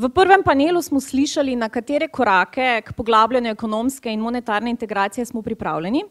V prvem panelu smo slišali, na katere korake k poglabljanju ekonomske in monetarne integracije smo pripravljeni.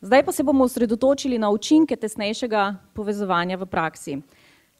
Zdaj pa se bomo osredotočili na učinke tesnejšega povezovanja v praksi.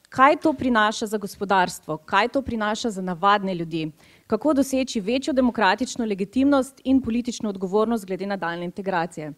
Kaj to prinaša za gospodarstvo, kaj to prinaša za navadne ljudi, kako doseči večjo demokratično legitimnost in politično odgovornost glede nadaljnje integracije.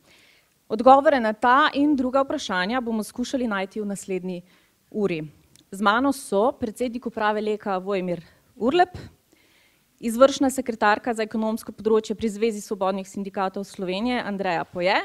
Odgovore na ta in druga vprašanja bomo skušali najti v naslednji uri. Z mano so predsednik uprave Leka Vojmir Urlep, izvršna sekretarka za ekonomsko področje pri Zvezi svobodnih sindikatov Slovenije Andreja Poje,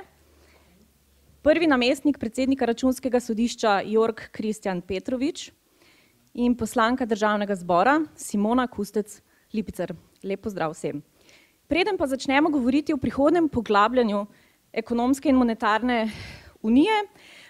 prvi namestnik predsednika računskega sodišča Jorg Kristjan Petrovič in poslanka državnega zbora Simona Kustec Lipicer. Lep pozdrav vsem. Preden pa začnemo govoriti o prihodnjem poglabljanju ekonomske in monetarne unije,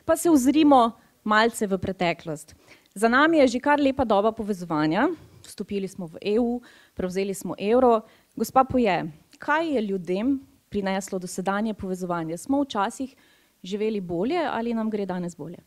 pa se ozrimo malce v preteklost. Za nami je že kar lepa doba povezovanja, vstopili smo v EU, prevzeli smo evro. Gospa Poje, kaj je ljudem prineslo dosedanje povezovanje? Smo včasih živeli bolje ali nam gre danes bolje?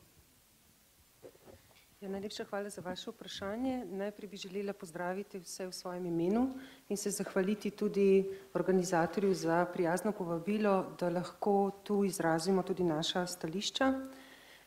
Ja, najlepša hvala za vaše vprašanje. Najprej bi želela pozdraviti vse v svojem imenu in se zahvaliti tudi organizatorju za prijazno povabilo, da lahko tu izrazimo tudi naša stališča.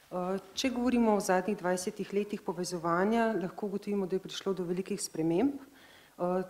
Če govorimo o zadnjih dvajsetih letih povezovanja, lahko ugotovimo, da je prišlo do velikih sprememb.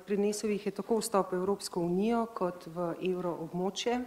Prinesel jih je tako vstop v Evropsko unijo kot v evroobmočje.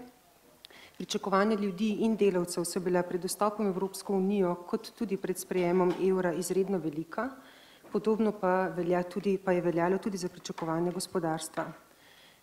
Pričakovanja ljudi in delavcev so bila pred vstopom v Evropsko unijo kot tudi pred sprejemom evra izredno velika, podobno pa velja tudi, pa je veljalo tudi za pričakovanja gospodarstva.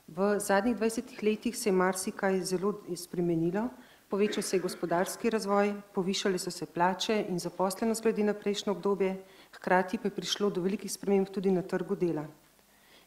V zadnjih dvajsetih letih se je marsikaj zelo spremenilo, povečal se je gospodarski razvoj, povišale so se plače in zaposlenost glede na prejšnje obdobje, hkrati pa je prišlo do velikih sprememb tudi na trgu dela.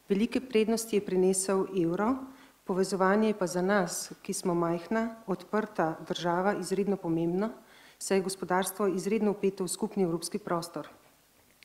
Velike prednosti je prinesel evro, Povezovanje je pa za nas, ki smo majhna, odprta država, izredno pomembno, saj je gospodarstvo izredno vpeto v skupni evropski prostor.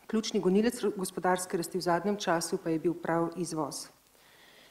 Ključni gonilec gospodarske rasti v zadnjem času pa je bil prav izvoz.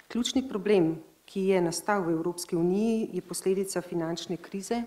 Ključni problem, ki je nastal v Evropski uniji, je posledica finančne krize,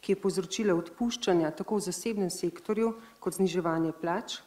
ki je povzročila odpuščanja tako v zasebnem sektorju kot zniževanje plač,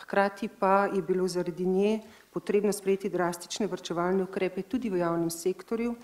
hkrati pa je bilo zaradi nje potrebno sprejeti drastične varčevalne ukrepe tudi v javnem sektorju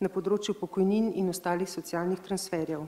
na področju pokojnin in ostalih socialnih transferjev.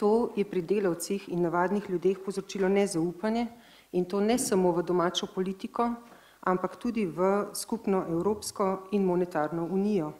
To je pri delavcih in navadnih ljudeh povzročilo nezaupanje in to ne samo v domačo politiko, ampak tudi v skupno Evropsko in monetarno unijo.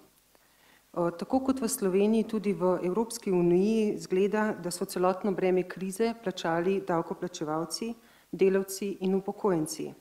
Tako kot v Sloveniji, tudi v Evropski uniji izgleda, da so celotno breme krize plačali davkoplačevalci, delavci in upokojenci.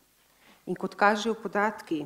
In kot kažejo podatki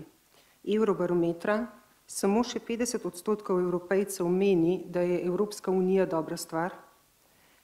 Evrobarometra, samo še petdeset odstotkov Evropejcev meni, da je Evropska unija dobra stvar,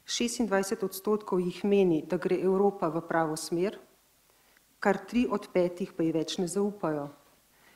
šestindvajset odstotkov jih meni, da gre Evropa v pravo smer, kar tri od petih pa ji več ne zaupajo.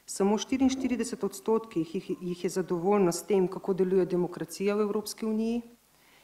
Samo štiriinštirideset odstotkih jih jih je zadovoljno s tem, kako deluje demokracija v Evropski uniji,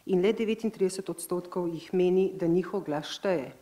in le devetintrideset odstotkov jih meni, da njihov glas šteje.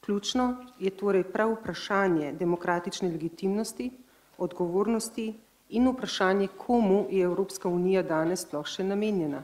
Ključno je torej prav vprašanje demokratične legitimnosti, odgovornosti in vprašanje, komu je Evropska unija danes sploh še namenjena.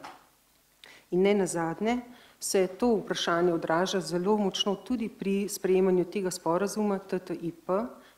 In nenazadnje se to vprašanje odraža zelo močno tudi pri sprejemanju tega sporazuma TTIP,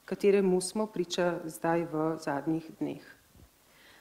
kateremu smo priča zdaj v zadnjih dneh.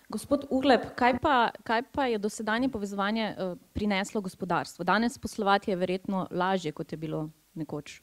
Gospod Urlep, kaj pa, kaj pa je dosedanje povezovanje prineslo gospodarstvu? Danes poslovati je verjetno lažje, kot je bilo nekoč.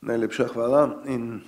Najlepša hvala in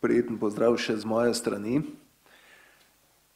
prijeten pozdrav še z moje strani.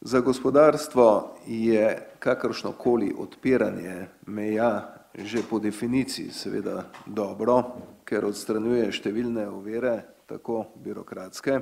Za gospodarstvo je kakršnokoli odpiranje meja že po definiciji seveda dobro, ker odstranjuje številne ovire, tako birokratske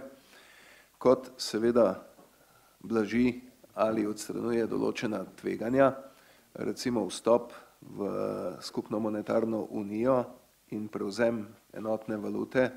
kot seveda blaži ali odstranjuje določena tveganja, recimo vstop v skupno monetarno unijo in prevzem enotne valute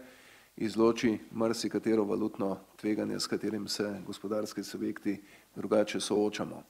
izloči marsikatero valutno tveganje, s katerim se gospodarski subjekti drugače soočamo.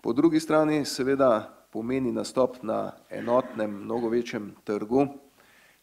Po drugi strani seveda pomeni nastop na enotnem mnogo večjem trgu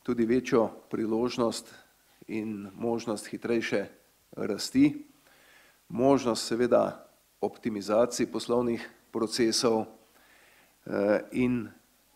tudi večjo priložnost in možnost hitrejše rasti, možnost seveda optimizacij poslovnih procesov in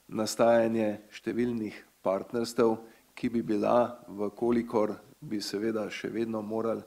nastajanje številnih partnerstev, ki bi bila, v kolikor bi seveda še vedno morali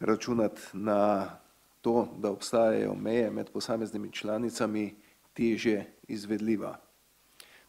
računati na to, da obstajajo meje med posameznimi članicami, teže izvedljiva.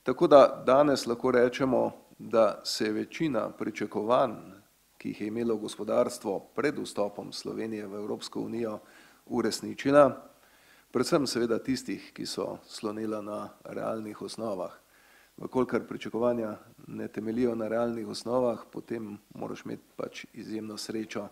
Tako da danes lahko rečemo, da se večina pričakovanj, ki jih je imelo gospodarstvo pred vstopom Slovenije v Evropsko unijo, uresničila, predvsem seveda tistih, ki so slonila na realnih osnovah. Vkolikor pričakovanja ne temelijo na realnih osnovah, potem moraš imeti pač izjemno srečo,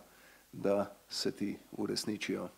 da se ti uresničijo.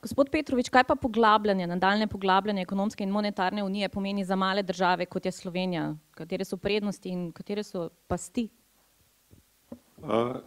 Gospod Petrovič, kaj pa poglabljanje, nadaljne poglabljanje ekonomske in monetarne unije pomeni za male države, kot je Slovenija? Katere so prednosti in katere so pasti? Uh,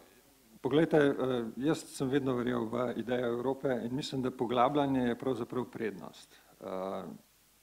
poglejte, uh, jaz sem vedno verjel v idejo Evrope in mislim, da poglabljanje je pravzaprav prednost. Uh,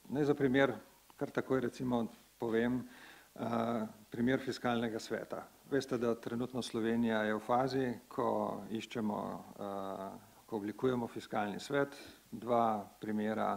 naj za primer, kar takoj recimo povem, uh, primer fiskalnega sveta. Veste, da trenutno Slovenija je v fazi, ko iščemo, ko oblikujemo fiskalni svet, dva primera,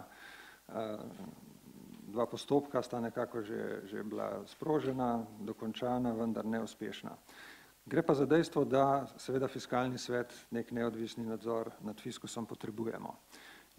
dva postopka sta nekako že, že bila sprožena, dokončana, vendar neuspešna. Gre pa za dejstvo, da seveda fiskalni svet nek neodvisni nadzor nad fiskusom potrebujemo.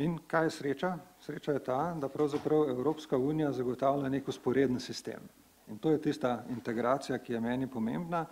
In kaj je sreča? Sreča je ta, da pravzaprav Evropska unija zagotavlja nek usporeden sistem. In to je tista integracija, ki je meni pomembna,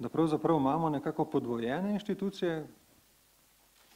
da pravzaprav imamo nekako podvojene inštitucije,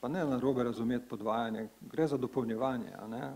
pa ne na robe razumeti podvajanje, gre za dopolnjevanje.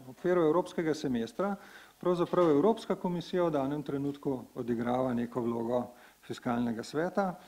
V okviru evropskega semestra pravzaprav Evropska komisija v danem trenutku odigrava neko vlogo fiskalnega sveta,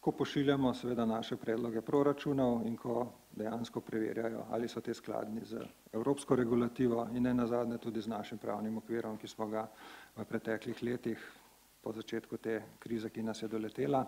ko pošiljamo seveda naše predloge proračunov in ko dejansko preverjajo, ali so te skladni z evropsko regulativo in ne nazadnje tudi z našim pravnim okvirom, ki smo ga v preteklih letih po začetku te krize, ki nas je doletela,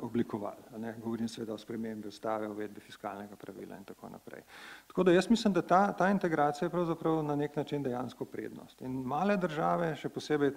oblikovali. Ne? Govorim seveda o spremembi ustave, uvedbi fiskalnega pravila in tako naprej. Tako da jaz mislim, da ta, ta integracija je pravzaprav na nek način dejansko prednost. In male države, še posebej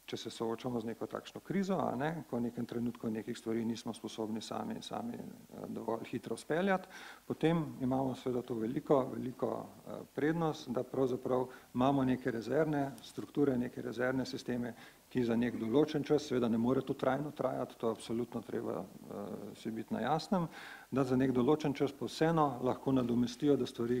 če se soočamo z neko takšno krizo, a ne, ko v nekem trenutku nekih stvari nismo sposobni sami, sami eh, dovolj hitro speljati, potem imamo seveda to veliko, veliko eh, prednost, da pravzaprav imamo neke rezervne strukture, neke rezervne sisteme, ki za nek določen čas, seveda ne more to trajno trajati, to absolutno treba uh, si biti na jasnem, da za nek določen čas pa vseeno lahko nadomestijo, da stvari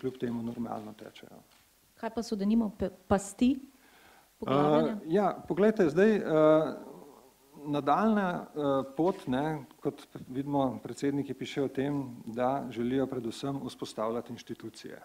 kljub temu normalno tečejo. Kaj pa so denimo pasti Uh, ja, poglejte, zdaj uh, nadaljna uh, pot, ne, kot vidimo, predsedniki piše o tem, da želijo predvsem vzpostavljati inštitucije.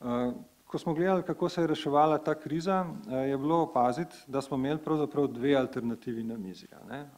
Uh, ko smo gledali, kako se je reševala ta kriza, uh, je bilo opaziti, da smo imeli pravzaprav dve alternativi na mizi.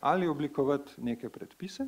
Ali oblikovati neke predpise,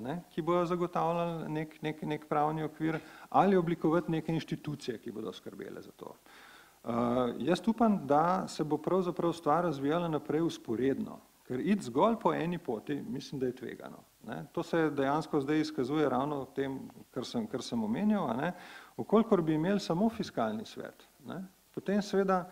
ne, ki bojo zagotavljali nek, nek, nek pravni okvir, ali oblikovati neke inštitucije, ki bodo skrbele za to. Uh, Uh, jaz upam, da se bo pravzaprav stvar razvijala naprej usporedno, ker iti zgolj po eni poti, mislim, da je tvegano. Ne? To se dejansko zdaj izkazuje ravno v tem, kar sem, kar sem omenjal. Ne? Okolikor bi imeli samo fiskalni svet, ne? potem seveda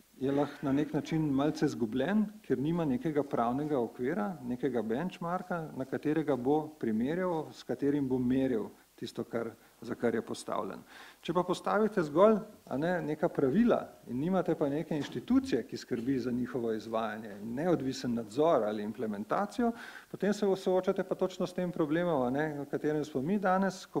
je lahko na nek način malce zgubljen, ker nima nekega pravnega okvira, nekega benchmarka, na katerega bo primerjal, s katerim bo meril tisto, kar za kar je postavljen. Če pa postavite zgolj ne, neka pravila in nimate pa neke inštitucije, ki skrbi za njihovo izvajanje in neodvisen nadzor ali implementacijo, potem se soočate pa točno s tem problemom, ne, v katerem smo mi danes, ko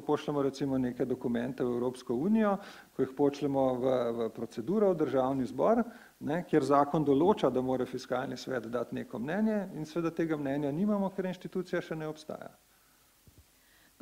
pošljemo recimo neke dokumente v Evropsko unijo, ko jih pošljemo v, v proceduro v državni zbor, ne, kjer zakon določa, da mora fiskalni svet dati neko mnenje in seveda tega mnenja nimamo, ker inštitucija še ne obstaja.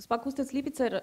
Gospa Kustec Lipicer, eh,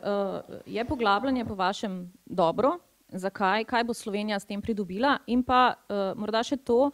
je poglabljanje po vašem dobro? Zakaj? Kaj bo Slovenija s tem pridobila? In pa eh, morda še to,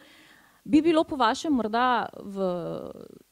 bi bilo po vašem morda v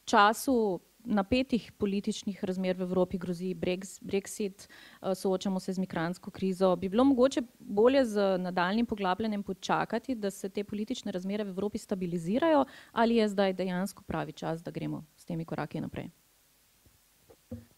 času napetih političnih razmer v Evropi, grozi Brexit, eh, soočamo se z migransko krizo, bi bilo mogoče bolje z nadaljnim poglabljanjem počakati, da se te politične razmere v Evropi stabilizirajo ali je zdaj dejansko pravi čas, da gremo s temi koraki naprej?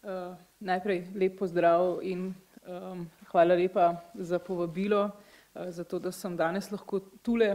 Uh, najprej lep pozdrav in um, hvala lepa za povabilo, uh, za to, da sem danes lahko tule.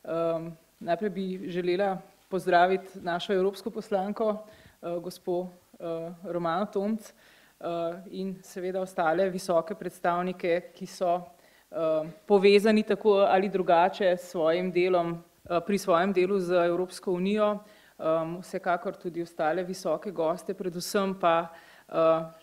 Um, najprej bi želela pozdraviti našo evropsko poslanko, uh, gospo uh, Romano Tomc uh, in seveda ostale visoke predstavnike, ki so uh, povezani tako ali drugače s svojim delom, uh, pri svojem delu z Evropsko unijo. vsekakor tudi ostale visoke goste, predvsem pa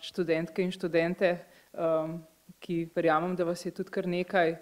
študentke in študente, ki verjamem, da vas je tudi kar nekaj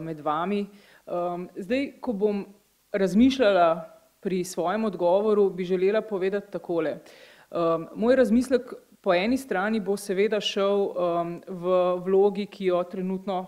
med vami. Zdaj, ko bom razmišljala pri svojem odgovoru, bi želela povedati takole. Moj razmislek po eni strani bo seveda šel v vlogi, ki jo trenutno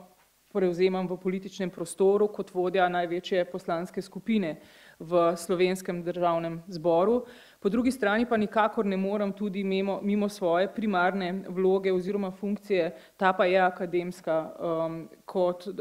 prevzemam v političnem prostoru kot vodja največje poslanske skupine v slovenskem državnem zboru. Po drugi strani pa nikakor ne morem tudi mimo, mimo svoje primarne vloge oziroma funkcije, ta pa je akademska, um, kot uh,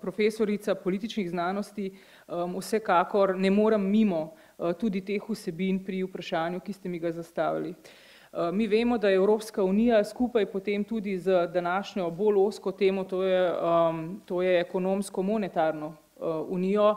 profesorica političnih znanosti, um, vsekakor ne morem mimo uh, tudi teh vsebin pri vprašanju, ki ste mi ga zastavili. Uh, mi vemo, da je Evropska unija skupaj potem tudi z današnjo bolj osko temo, to je, um, to je ekonomsko-monetarno uh, unijo,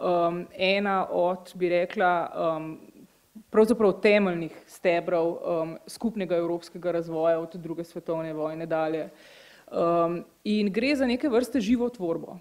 um, ena od, bi rekla, um, pravzaprav temeljnih stebrov um, skupnega evropskega razvoja od druge svetovne vojne dalje. Um, in gre za neke vrste živo tvorbo,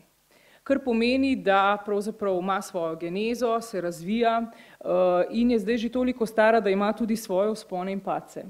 kar pomeni, da pravzaprav ima svojo genezo, se razvija uh, in je zdaj že toliko stara, da ima tudi svoje vzpone in pace.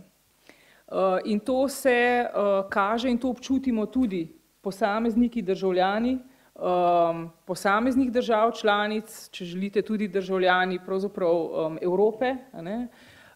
Uh, in to se uh, kaže in to občutimo tudi posamezniki, državljani, um, posameznih držav članic, če želite tudi državljani pravzaprav um, Evrope. Ne?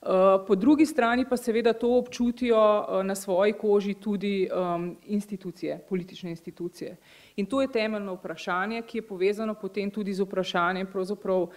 Uh, po drugi strani pa seveda to občutijo uh, na svoji koži tudi um, institucije, politične institucije. In to je temeljno vprašanje, ki je povezano potem tudi z vprašanjem pravzaprav uh,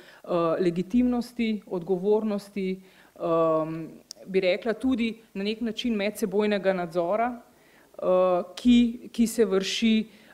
legitimnosti, odgovornosti, um, bi rekla tudi na nek način medsebojnega nadzora, uh, ki, ki se vrši uh,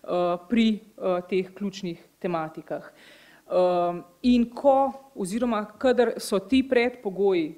pri eh, teh ključnih tematikah. Eh, in ko oziroma kadar so ti predpogoji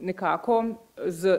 nekako z,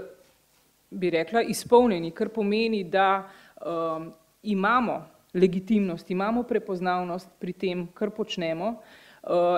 bi rekla, izpolnjeni, kar pomeni, da imamo legitimnost, imamo prepoznavnost pri tem, kar počnemo,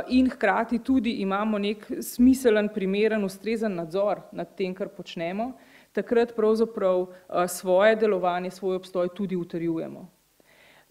in hkrati tudi imamo nek smiselen, primeren, ustrezen nadzor nad tem, kar počnemo, takrat pravzaprav svoje delovanje, svoj obstoj tudi utrjujemo.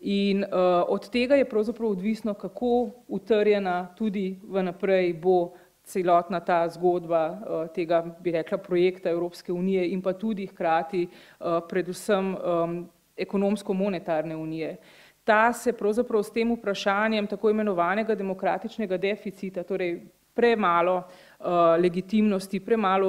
In uh, od tega je pravzaprav odvisno, kako utrjena tudi vnaprej bo celotna ta zgodba uh, tega, bi rekla, projekta Evropske unije in pa tudi hkrati uh, predvsem um, ekonomsko-monetarne unije. Ta se pravzaprav s tem vprašanjem tako imenovanega demokratičnega deficita, torej premalo uh, legitimnosti, premalo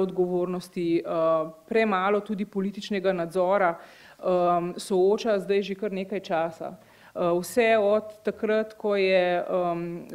odgovornosti, uh, premalo tudi političnega nadzora uh, um, sooča zdaj že kar nekaj časa. Uh, vse od takrat, ko je um,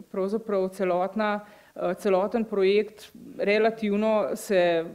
celotna, uh, celoten projekt relativno se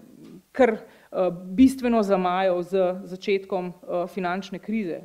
kar uh, bistveno zamajal z začetkom uh, finančne krize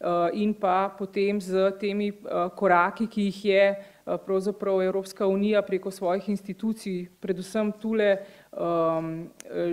uh, in pa potem z temi uh, koraki, ki jih je uh, Evropska unija preko svojih institucij, predvsem tule um,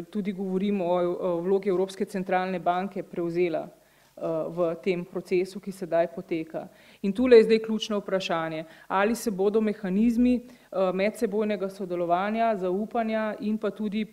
tudi govorimo o, vlogi Evropske centralne banke prevzela uh, v tem procesu, ki sedaj poteka. In tule je zdaj ključno vprašanje, ali se bodo mehanizmi uh, medsebojnega sodelovanja, zaupanja in pa tudi,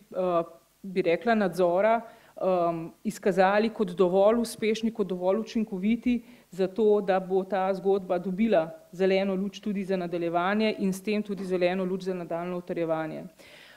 bi rekla, nadzora um, izkazali kot dovolj uspešni, kot dovolj učinkoviti, zato da bo ta zgodba dobila zeleno luč tudi za nadaljevanje in s tem tudi zeleno luč za nadaljno utrjevanje.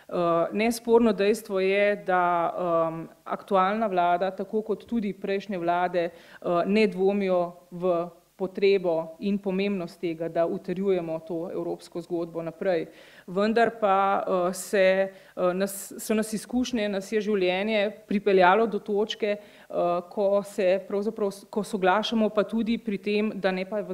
Eh, nesporno dejstvo je, da um, aktualna vlada, tako kot tudi prejšnje vlade, uh, ne dvomijo v potrebo in pomembnost tega, da utrjujemo to evropsko zgodbo naprej. Vendar pa uh, se, uh, nas, so nas izkušnje, nas je življenje pripeljalo do točke, uh, ko se pravzaprav, ko soglašamo pa tudi pri tem, da ne pa,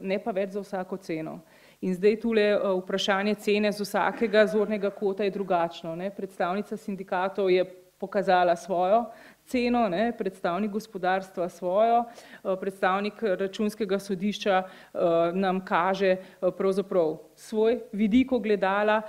ne pa več za vsako ceno. In zdaj tule eh, vprašanje cene z vsakega zornega kota je drugačno. Ne? Predstavnica sindikatov je pokazala svojo ceno, ne, predstavnik gospodarstva svojo, eh, predstavnik računskega sodišča eh, nam kaže eh, pravzaprav svoj vidik ogledala,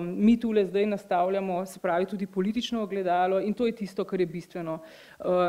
mi tule zdaj nastavljamo, se pravi tudi politično ogledalo in to je tisto, kar je bistveno.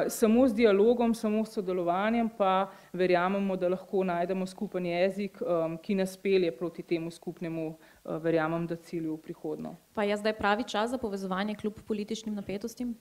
Samo z dialogom, samo s sodelovanjem pa verjamemo, da lahko najdemo skupen jezik, ki nas pelje proti temu skupnemu, verjamem, da cilju v prihodno. Pa je zdaj pravi čas za povezovanje kljub političnim napetostim?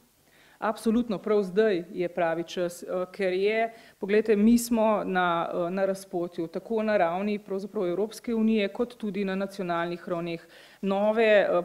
Absolutno, prav zdaj je pravi čas, eh, ker je, pogledajte, mi smo na, eh, na razpotju, tako na ravni pravzaprav Evropske unije, kot tudi na nacionalnih ravneh. Nove, eh,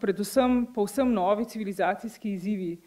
predvsem povsem novi civilizacijski izzivi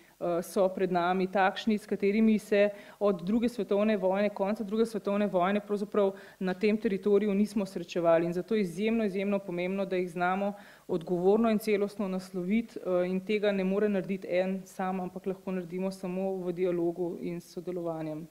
so pred nami takšni, s katerimi se od druge svetovne vojne, konca druge svetovne vojne pravzaprav na tem teritoriju nismo srečevali in zato je izjemno, izjemno pomembno, da jih znamo odgovorno in celostno nasloviti in tega ne more narediti en sam, ampak lahko naredimo samo v dialogu in sodelovanjem.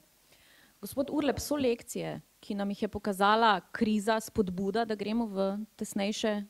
Gospod Urlep, so lekcije, ki nam jih je pokazala kriza, spodbuda, da gremo v tesnejše,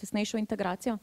tesnejšo integracijo?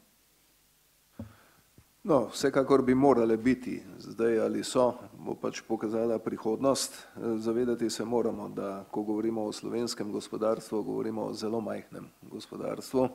No, vsekakor bi morale biti, zdaj ali so, bo pač pokazala prihodnost, zavedati se moramo, da ko govorimo o slovenskem gospodarstvu, govorimo o zelo majhnem gospodarstvu.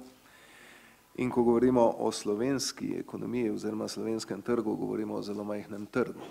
In ko govorimo o slovenski ekonomiji oziroma slovenskem trgu, govorimo o zelo majhnem trgu.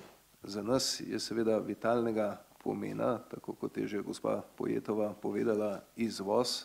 Za nas je seveda vitalnega pomena, tako kot je že gospa Pojetova povedala, izvoz,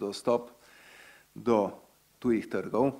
dostop do tujih trgov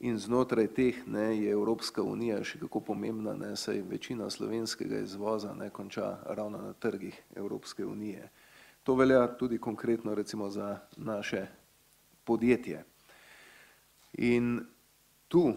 in znotraj teh, ne, je Evropska unija še kako pomembna, ne, saj večina slovenskega izvoza, ne, konča ravno na trgih Evropske unije. To velja tudi konkretno recimo za naše podjetje. In tu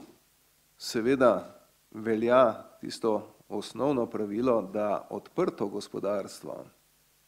seveda velja tisto osnovno pravilo, da odprto gospodarstvo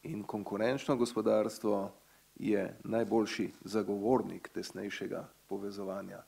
in konkurenčno gospodarstvo je najboljši zagovornik tesnejšega povezovanja.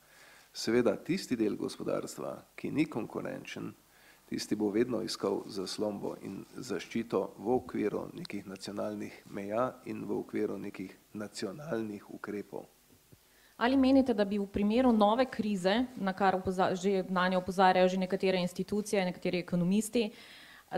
Seveda tisti del gospodarstva, ki ni konkurenčen, tisti bo vedno iskal zaslombo in zaščito v okviru nekih nacionalnih meja in v okviru nekih nacionalnih ukrepov. Ali menite, da bi v primeru nove krize, na kar že nanjo opozarjajo že nekatere institucije, nekateri ekonomisti,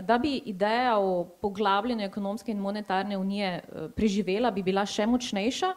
da bi ideja o poglabljanju ekonomske in monetarne unije preživela, bi bila še močnejša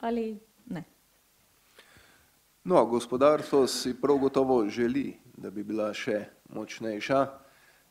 ali? No, gospodarstvo si prav gotovo želi, da bi bila še močnejša,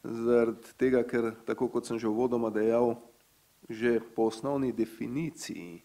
zaradi tega, ker tako kot sem že uvodoma dejal, že po osnovni definiciji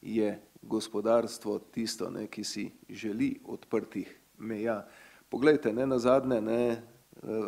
je gospodarstvo tisto, ne, ki si želi odprtih meja. Poglejte, nenazadnje, ne,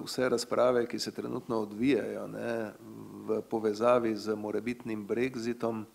vse razprave, ki se trenutno odvijajo, ne, v povezavi z morebitnim brexitom,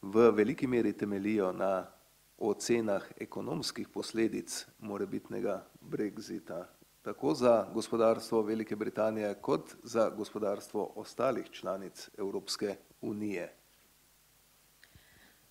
v veliki meri temeljijo na ocenah ekonomskih posledic morebitnega brexita, tako za gospodarstvo Velike Britanije kot za gospodarstvo ostalih članic Evropske unije.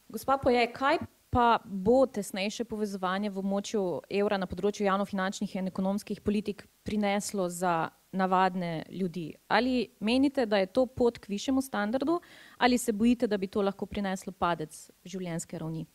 Gospa Poje, kaj pa bo tesnejše povezovanje v območju evra na področju javnofinančnih in ekonomskih politik prineslo za navadne ljudi? Ali menite, da je to pot k višjemu standardu ali se bojite, da bi to lahko prineslo padec življenjske ravni?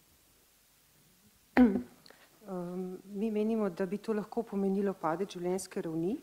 Mi menimo, da bi to lahko pomenilo padec življenjske ravni,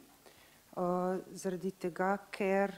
zaradi tega, ker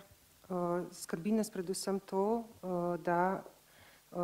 skrbi nas predvsem to, da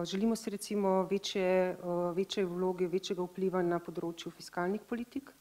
želimo si recimo večje, večje vloge, večjega vpliva na področju fiskalnih politik,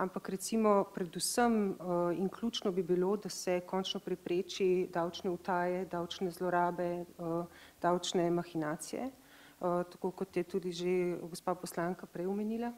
ampak recimo predvsem in ključno bi bilo, da se končno prepreči davčne utaje, davčne zlorabe, davčne mahinacije, tako kot je tudi že gospa poslanka prej omenila.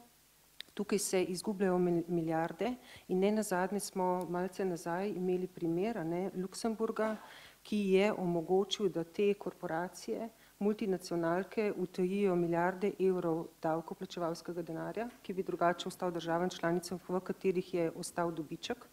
Tukaj se izgubljajo milijarde in nenazadnje smo malce nazaj imeli primer, ne, Luksemburga, ki je omogočil, da te korporacije, multinacionalke utajijo milijarde evrov davkoplačevalskega denarja, ki bi drugače ostal državam članicam, v katerih je ostal dobiček.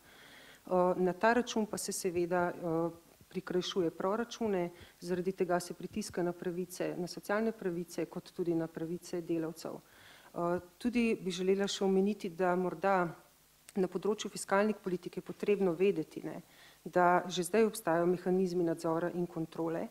Na ta račun pa se seveda prikrajšuje proračune, zaradi tega se pritiska na pravice, na socialne pravice kot tudi na pravice delavcev. Tudi bi želela še omeniti, da morda na področju fiskalnih politik je potrebno vedeti, ne, da že zdaj obstajajo mehanizmi nadzora in kontrole,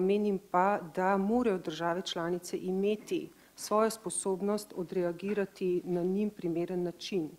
menim pa, da morajo države članice imeti svojo sposobnost odreagirati na njim primeren način.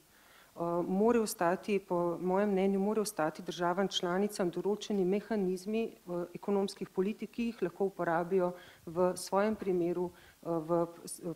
Mora ostati, po mojem mnenju mora ostati državam članicam določeni mehanizmi ekonomskih politik, ki jih lahko uporabijo v svojem primeru, v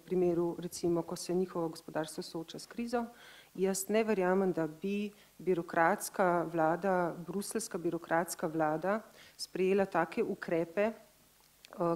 primeru recimo, ko se njihovo gospodarstvo sooča s krizo. Jaz ne verjamem, da bi birokratska vlada, bruseljska birokratska vlada sprejela take ukrepe,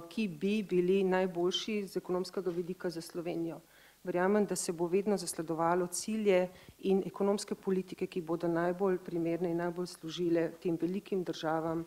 ki bi bili najboljši z ekonomskega vidika za Slovenijo. Verjamem, da se bo vedno zasledovalo cilje in ekonomske politike, ki bodo najbolj primerne in najbolj služile tem velikim državam,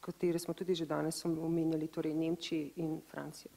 katere smo tudi že danes omenjali, torej Nemčiji in Franciji.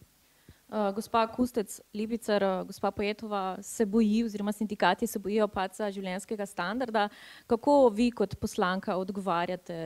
Uh, gospa Kustec, Lipicer, uh, gospa Pojetova se boji oziroma sindikati se bojijo paca življenjskega standarda. Kako vi kot poslanka odgovarjate?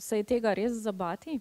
Se je tega res zabati?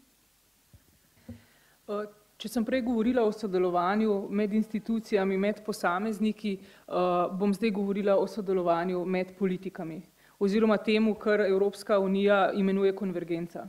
Če sem prej govorila o sodelovanju med institucijami, med posamezniki, uh, bom zdaj govorila o sodelovanju med politikami oziroma temu, kar Evropska unija imenuje konvergenca.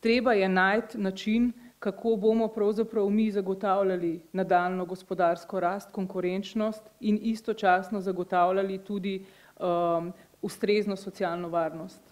Treba je najti način, kako bomo pravzaprav mi zagotavljali nadaljno gospodarsko rast, konkurenčnost in istočasno zagotavljali tudi um, ustrezno socialno varnost.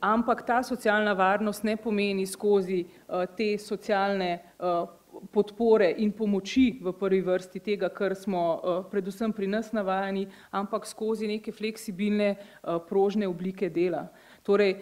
Ampak ta socialna varnost ne pomeni skozi uh, te socialne uh, podpore in pomoči v prvi vrsti tega, kar smo uh, predvsem pri nas navajani, ampak skozi neke fleksibilne uh, prožne oblike dela. Torej,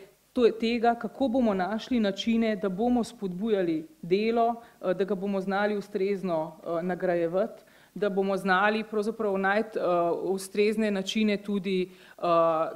tega, kako bomo našli načine, da bomo spodbujali delo, eh, da ga bomo znali ustrezno eh, nagrajevati, da bomo znali pravzaprav najti eh, ustrezne načine tudi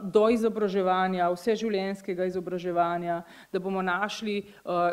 do izobraževanja, vseživljenjskega izobraževanja, da bomo našli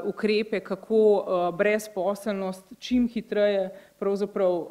ukrepe, kako brezposelnost čim hitreje pravzaprav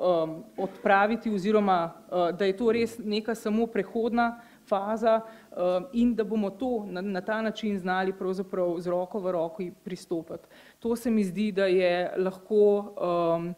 odpraviti oziroma, da je to res neka samo prehodna faza um, in da bomo to na, na ta način znali pravzaprav z roko v roko pristopiti. To se mi zdi, da je lahko um, uh,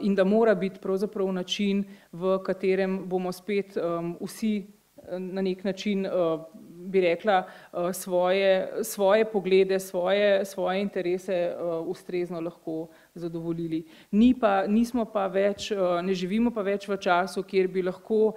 in da mora biti pravzaprav način, v katerem bomo spet vsi uh, na nek način, uh, bi rekla, svoje, svoje poglede, svoje, svoje interese ustrezno lahko zadovoljili. Ni pa, nismo pa več, ne živimo pa več v času, kjer bi lahko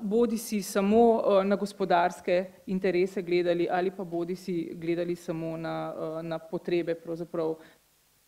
bodi si samo eh, na gospodarske interese gledali ali pa bodi si gledali samo na, eh, na potrebe pravzaprav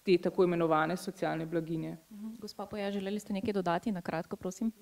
te tako imenovane socialne blaginje. Mhm. Gospa Poja, želeli ste nekaj dodati na kratko, prosim?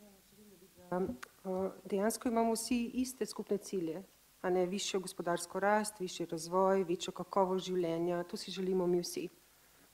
Dejansko imamo vsi iste skupne cilje, a ne višjo gospodarsko rast, višji razvoj, večjo kakovost življenja, to si želimo mi vsi.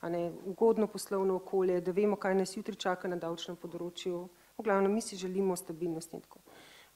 A ne ugodno poslovno okolje, da vemo, kaj nas jutri čaka na davčnem področju. V glavnem, mi si želimo stabilnost in tako.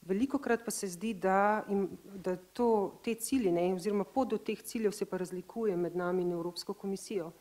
Veliko krat pa se zdi, da, im, da to, te cilje, ne, oziroma pot do teh ciljev se pa razlikuje med nami in Evropsko komisijo.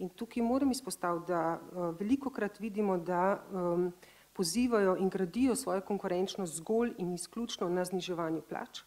In tukaj moram izpostaviti, da uh, veliko krat vidimo, da um, pozivajo in gradijo svojo konkurenčnost zgolj in izključno na zniževanju plač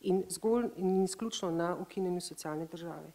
in zgolj in izključno na ukinjenju socialne države.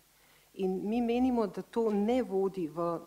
In mi menimo, da to ne vodi v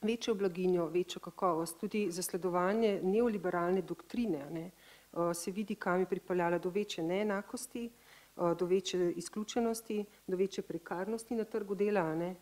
večjo blaginjo, večjo kakovost, tudi zasledovanje neoliberalne doktrine, ne, Eh, se vidi, kam je pripeljala do večje neenakosti, eh, do večje izključenosti, do večje prekarnosti na trgu dela ne?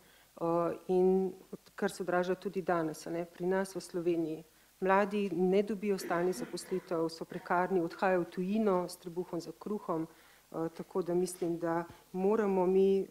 In kar se odraža tudi danes, ne? pri nas v Sloveniji. Mladi ne dobijo stalnih zaposlitev, so prekarni, odhajajo v tujino s trebuhom za kruhom, tako da mislim, da moramo mi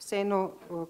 vseeno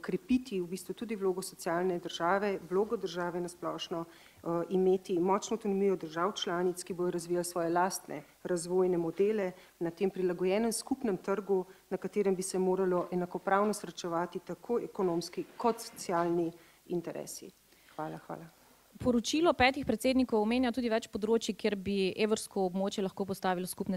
krepiti v bistvu tudi vlogo socialne države, vlogo države nasplošno Eh, imeti močno autonomijo držav članic, ki bojo razvijali svoje lastne razvojne modele na tem prilagojenem skupnem trgu, na katerem bi se moralo enakopravno srečevati tako ekonomski kot socialni interesi. Hvala, hvala. Poročilo petih predsednikov omenja tudi več področji, kjer bi evrsko območje lahko postavilo skupne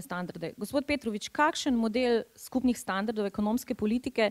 standarde. Gospod Petrovič, kakšen model skupnih standardov ekonomske politike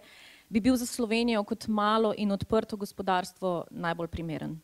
bi bil za Slovenijo kot malo in odprto gospodarstvo najbolj primeren?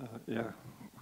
Eh, ja,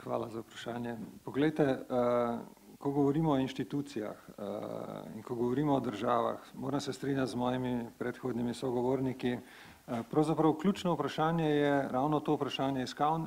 hvala za vprašanje. Poglejte, eh, ko govorimo o inštitucijah eh, in ko govorimo o državah, moram se strinjati z mojimi predhodnimi sogovorniki, pravzaprav ključno vprašanje je ravno to vprašanje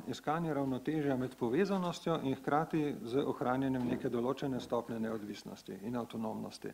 iskanje ravnotežja med povezanostjo in hkrati z ohranjanjem neke določene stopne neodvisnosti in avtonomnosti.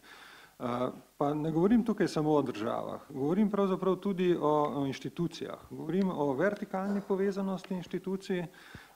Pa ne govorim tukaj samo o državah, govorim pravzaprav tudi o inštitucijah, govorim o vertikalni povezanosti inštitucij,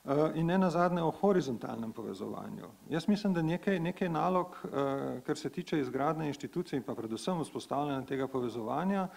Eh, in ne nazadnje o horizontalnem povezovanju. Jaz mislim, da nekaj, nalog, eh, kar se tiče izgradne inštitucije in pa predvsem vzpostavljanja tega povezovanja,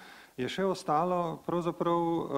je še ostalo pravzaprav eh,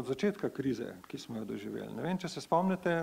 od začetka krize, ki smo jo doživeli. Ne vem, če se spomnite,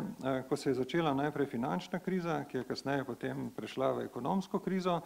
ko se je začela najprej finančna kriza, ki je kasneje potem prešla v ekonomsko krizo,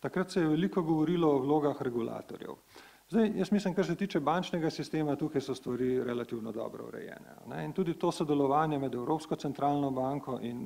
takrat se je veliko govorilo o vlogah regulatorjev. Zdaj, jaz mislim, kar se tiče bančnega sistema, tukaj so stvari relativno dobro urejene. Ne? In tudi to sodelovanje med Evropsko centralno banko in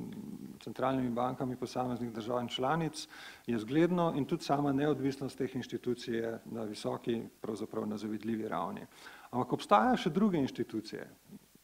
centralnimi bankami posameznih držav in članic je zgledno in tudi sama neodvisnost teh inštitucij je na visoki, pravzaprav na zavidljivi ravni. Ampak obstajajo še druge inštitucije,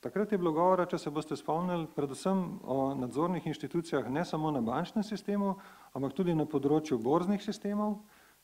Takrat je bilo govora, če se boste spomnili, predvsem o nadzornih inštitucijah ne samo na bančnem sistemu, ampak tudi na področju borznih sistemov,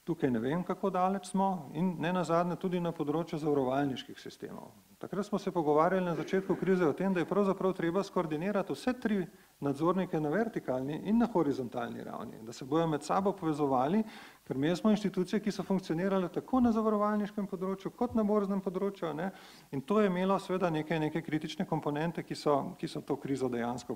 tukaj ne vem, kako daleč smo in ne nazadnje tudi na področju zavarovalniških sistemov. Takrat smo se pogovarjali na začetku krize o tem, da je pravzaprav treba skoordinirati vse tri nadzornike na vertikalni in na horizontalni ravni, da se bojo med sabo povezovali, ker mi smo inštitucije, ki so funkcionirale tako na zavarovalniškem področju kot na borznem področju, ne, in to je imelo seveda neke, neke kritične komponente, ki so, ki so to krizo dejansko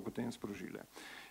potem sprožile.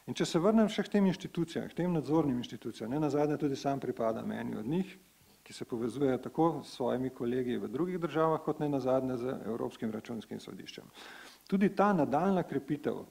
In če se vrnem še k tem inštitucijam, k tem nadzornim inštitucijam, ne nazadnje tudi sam pripadam eni od njih, ki se povezujejo tako s svojimi kolegi v drugih državah, kot ne nazadnje z Evropskim računskim sodiščem. Tudi ta nadaljna krepitev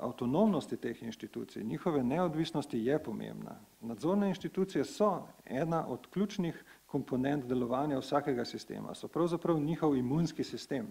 avtonomnosti teh inštitucij, njihove neodvisnosti je pomembna. Nadzorne inštitucije so ena od ključnih komponent delovanja vsakega sistema, so pravzaprav njihov imunski sistem.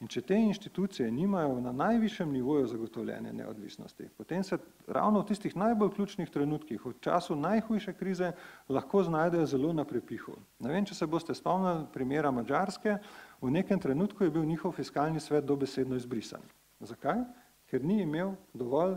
In če te inštitucije nimajo na najvišjem nivoju zagotovljene neodvisnosti, potem se ravno v tistih najbolj ključnih trenutkih, v času najhujše krize, lahko znajdejo zelo na prepihu. Ne vem, če se boste spomnili primera Madžarske, v nekem trenutku je bil njihov fiskalni svet dobesedno izbrisan. Zakaj? Ker ni imel dovolj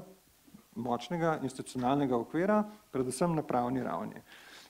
močnega institucionalnega okvira, predvsem na pravni ravni.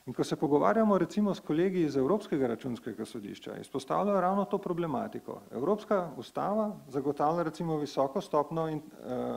In ko se pogovarjamo recimo s kolegi iz Evropskega računskega sodišča, izpostavljajo ravno to problematiko. Evropska ustava zagotavlja recimo visoko stopno in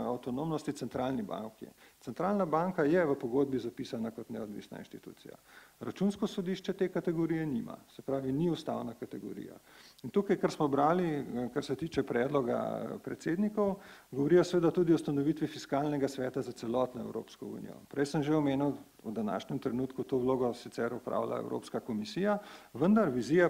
avtonomnosti centralni banki. Centralna banka je v pogodbi zapisana kot neodvisna inštitucija. Računsko sodišče te kategorije nima, se pravi, ni ustavna kategorija. In tukaj, kar smo brali, kar se tiče predloga predsednikov, govorijo seveda tudi o ustanovitvi fiskalnega sveta za celotno Evropsko unijo. Prej sem že omenil, v današnjem trenutku to vlogo sicer upravlja Evropska komisija, vendar vizija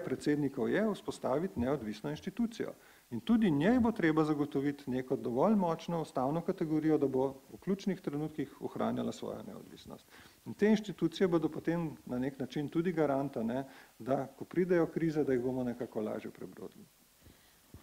predsednikov je vzpostaviti neodvisno inštitucijo. In tudi njej bo treba zagotoviti neko dovolj močno ustavno kategorijo, da bo v ključnih trenutkih ohranjala svojo neodvisnost. In te inštitucije bodo potem na nek način tudi garant, a ne, da ko pridejo krize, da jih bomo nekako lažje prebrodili.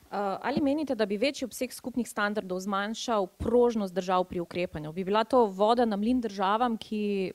Ali menite, da bi večji obseg skupnih standardov zmanjšal prožnost držav pri ukrepanju? Bi bila to voda na mlin državam, ki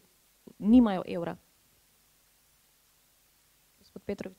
nimajo evra? Gospod Petrovič.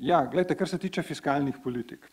ja, glejte, kar se tiče fiskalnih politik.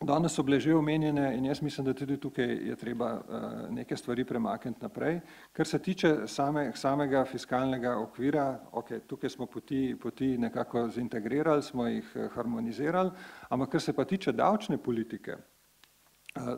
Danes so bile že omenjene in jaz mislim, da tudi tukaj je treba neke stvari premakniti naprej. Kar se tiče same, samega fiskalnega okvira, okej, tukaj smo poti, poti nekako zintegrirali, smo jih harmonizirali, ampak kar se pa tiče davčne politike,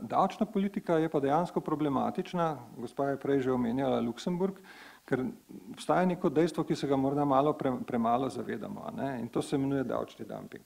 davčna politika je pa dejansko problematična, gospa je prej že omenjala Luksemburg, ker obstaja neko dejstvo, ki se ga morda malo premalo zavedamo, ne, in to se imenuje davčni damping.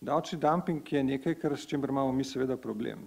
Davčni damping je nekaj, kar, s čimer imamo mi seveda problem.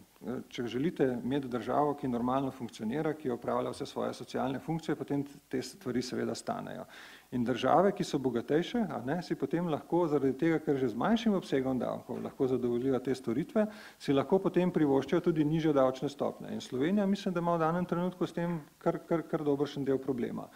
Če želite imeti državo, ki normalno funkcionira, ki opravlja vse svoje socialne funkcije, potem te stvari seveda stanejo. In države, ki so bogatejše, a ne, si potem lahko zaradi tega, ker že z manjšim obsegom davkov lahko zadovoljijo te storitve, si lahko potem privoščijo tudi nižje davčne stopnje. In Slovenija mislim, da ima v danem trenutku s tem kar, kar, kar dobršen del problema.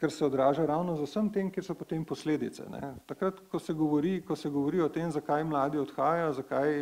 Ker se odraža ravno z vsem tem, kjer so potem posledice, ne. Takrat, ko se govori, ko se govori o tem, zakaj mladi odhajajo, zakaj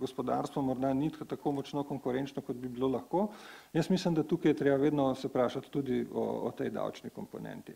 gospodarstvo morda ni tako močno konkurenčno, kot bi bilo lahko, jaz mislim, da tukaj je treba vedno se vprašati tudi o, o tej davčni komponenti.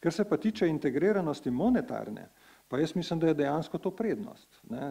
Kar se pa tiče integriranosti monetarne, pa jaz mislim, da je dejansko to prednost, ne,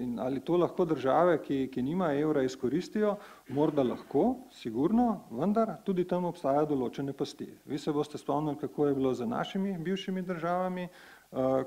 in ali to lahko države, ki, ki nimajo evra, izkoristijo, morda lahko, sigurno, vendar tudi tam obstajajo določene pasti. Vi se boste spomnili, kako je bilo z našimi bivšimi državami,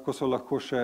ko so lahko še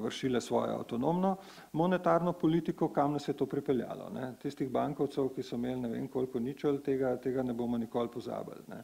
vršile svojo avtonomno monetarno politiko, kam nas je to pripeljalo, ne. Tistih bankovcev, ki so imeli ne vem koliko ničel, tega, tega ne bomo nikoli pozabili, ne.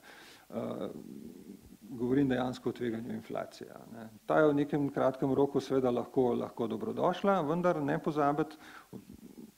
Govorim dejansko o tveganju inflacije, ne. Ta je v nekem kratkem roku seveda lahko, lahko dobrodošla, vendar ne pozabiti,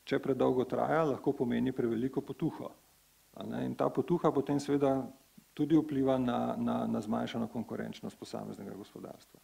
če predolgo traja, lahko pomeni preveliko potuho, ne, in ta potuha potem seveda tudi vpliva na, na, na zmanjšano konkurenčnost posameznega gospodarstva.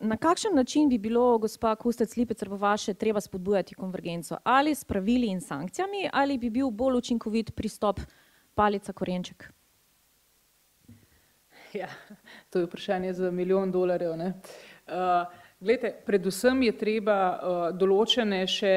na kakšen način bi bilo, gospa Kustec Lipicer, po vaše treba spodbujati konvergenco? Ali s pravili in sankcijami ali bi bil bolj učinkovit pristop palica korenček? Ja, to je vprašanje za milijon dolarjev, ne. glejte, predvsem je treba določene še,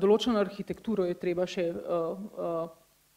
določeno arhitekturo je treba še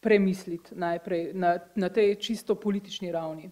premisliti najprej na, na tej čisto politični ravni.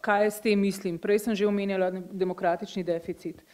kaj s tem mislim? Prej sem že omenjala demokratični deficit.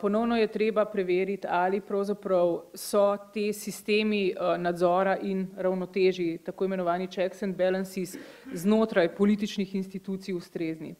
Ponovno je treba preveriti, ali pravzaprav so te sistemi nadzora in ravnoteži, tako imenovani checks and balances, znotraj političnih institucij ustrezni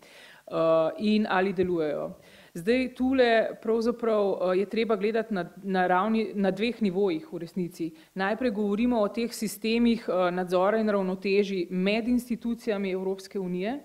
in ali delujejo. Zdaj tule pravzaprav je treba gledati na, na ravni, na dveh nivojih v resnici. Najprej govorimo o teh sistemih nadzora in ravnotežij med institucijami Evropske unije,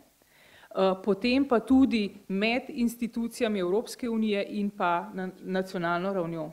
potem pa tudi med institucijami Evropske unije in pa na nacionalno ravnjo.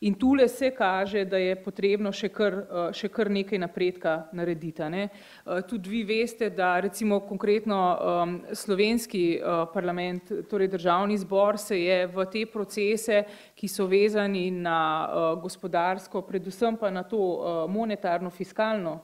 In tule se kaže, da je potrebno še kar, še kar nekaj napredka narediti, ne. Tudi vi veste, da recimo konkretno slovenski parlament, torej državni zbor, se je v te procese, ki so vezani na gospodarsko, predvsem pa na to monetarno fiskalno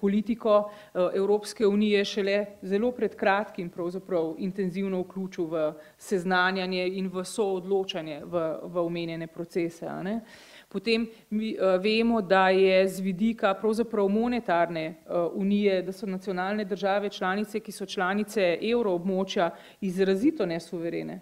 politiko Evropske unije šele zelo pred kratkim pravzaprav intenzivno vključil v seznanjanje in v soodločanje v, v omenjene procese, ne. Potem mi vemo, da je z vidika pravzaprav monetarne unije, da so nacionalne države članice, ki so članice evroobmočja, izrazito nesuverene.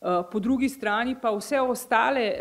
Po drugi strani pa vse ostale,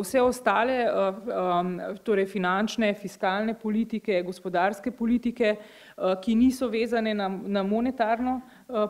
vse ostale torej finančne, fiskalne politike, gospodarske politike, ki niso vezane na, na monetarno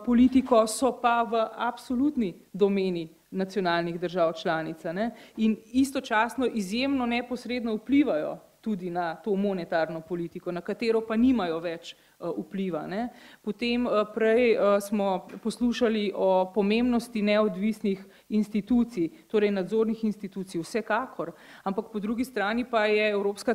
politiko, so pa v absolutni domeni nacionalnih držav članic, a ne. In istočasno izjemno neposredno vplivajo tudi na to monetarno politiko, na katero pa nimajo več vpliva, ne. Potem prej smo poslušali o pomembnosti neodvisnih institucij, torej nadzornih institucij, vsekakor, ampak po drugi strani pa je Evropska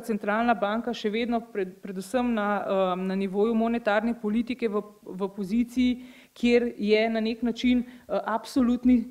centralna banka še vedno predvsem na, na nivoju monetarne politike v, v poziciji, kjer je na neki način absolutni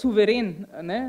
suveren, ne,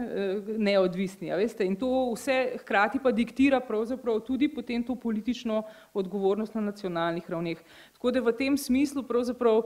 neodvisni, a veste, in to vse hkrati pa diktira pravzaprav tudi potem to politično odgovornost na nacionalnih ravneh. Tako da v tem smislu pravzaprav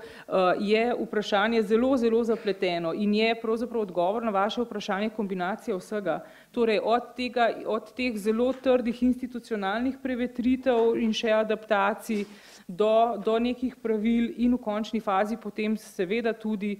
je vprašanje zelo, zelo zapleteno in je pravzaprav odgovor na vaše vprašanje kombinacija vsega. Torej od tega, od teh zelo trdih institucionalnih prevetritev in še adaptacij, do, do nekih pravil in v končni fazi potem seveda tudi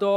do,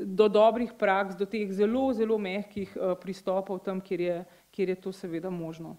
do dobrih praks, do teh zelo, zelo mehkih pristopov tam, kjer je, kjer je to seveda možno.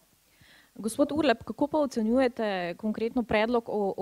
Gospod Urlep, kako pa ocenjujete konkretno predlog o,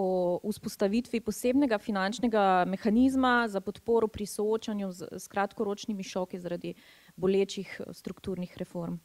o vzpostavitvi posebnega finančnega mehanizma za podporo pri soočanju z, s kratkoročnimi šoki zaradi bolečih strukturnih reform?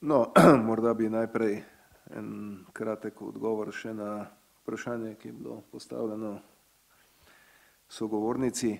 No, morda bi najprej en kratek odgovor še na vprašanje, ki je bilo postavljeno sogovornici.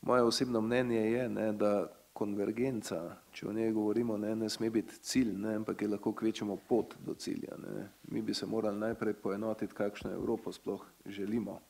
Moje osebno mnenje je, ne, da konvergenca, če o njej govorimo, ne, ne sme biti cilj, ne, ampak je lahko kvečemo pot do cilja, ne. Mi bi se morali najprej poenotiti, kakšno Evropo sploh želimo.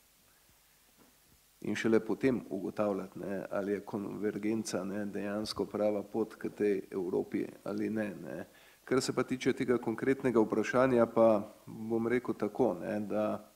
In šele potem ugotavljati, ne, ali je konvergenca, ne, dejansko prava pot k tej Evropi ali ne, ne. Kar se pa tiče tega konkretnega vprašanja, pa bom rekel tako, ne, da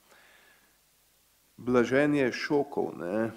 blaženje šokov, ne,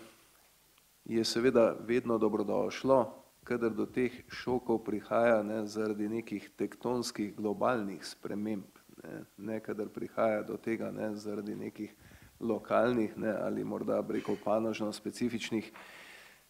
je seveda vedno dobrodošlo, kadar do teh šokov prihaja, ne, zaradi nekih tektonskih globalnih sprememb, ne, ne kadar prihaja do tega, ne, zaradi nekih lokalnih, ne, ali morda rekel panožno specifičnih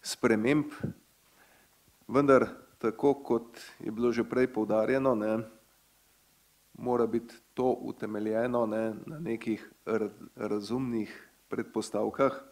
sprememb, vendar tako kot je bilo že prej poudarjeno, ne, mora biti to utemeljeno, ne, na nekih razumnih predpostavkah,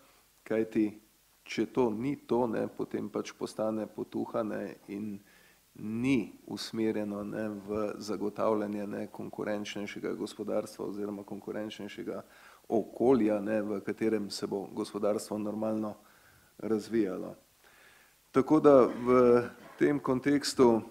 kajti če to ni to, ne, potem pač postane potuha, ne, in ni usmerjeno, ne, v zagotavljanje, ne, konkurenčnejšega gospodarstva oziroma konkurenčnejšega okolja, ne, v katerem se bo gospodarstvo normalno razvijalo. Tako da v tem kontekstu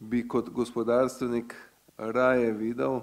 bi kot gospodarstvenik raje videl,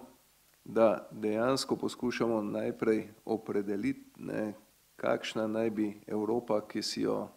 da dejansko poskušamo najprej opredeliti, ne, kakšna naj bi Evropa, ki si jo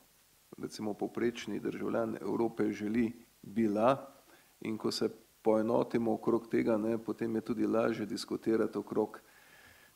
recimo povprečni državljan Evrope želi, bila, in ko se poenotimo okrog tega, ne, potem je tudi lažje diskutirati okrog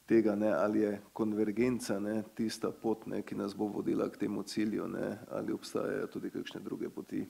tega, ne, ali je konvergenca, ne, tista pot, ne, ki nas bo vodila k temu cilju, ne, ali obstajajo tudi kakšne druge poti.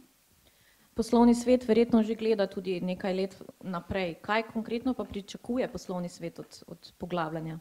Poslovni svet verjetno že gleda tudi nekaj let naprej. Kaj konkretno pa pričakuje poslovni svet od, od poglabljanja?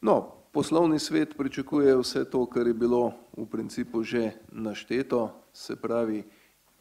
No, Poslovni svet pričakuje vse to, kar je bilo v principu že našteto, se pravi,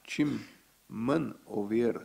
čim manj ovir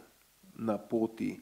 na poti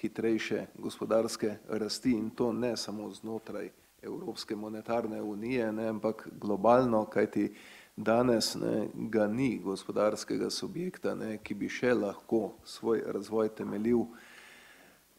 hitrejše gospodarske rasti in to ne samo znotraj Evropske monetarne unije, ne, ampak globalno, kajti danes ne, ga ni gospodarskega subjekta, ne, ki bi še lahko svoj razvoj temeljil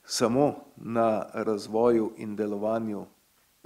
samo na razvoju in delovanju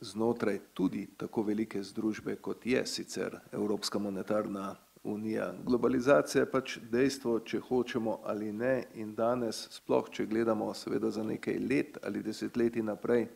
znotraj tudi tako velike združbe, kot je sicer Evropska monetarna unija. Globalizacija je pač dejstvo, če hočemo ali ne in danes, sploh če gledamo seveda za nekaj let ali desetletij naprej,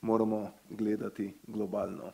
moramo gledati globalno.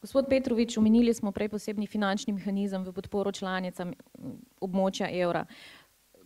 Gospod Petrovič, omenili smo prej posebni finančni mehanizem v podporo članicam območja evra.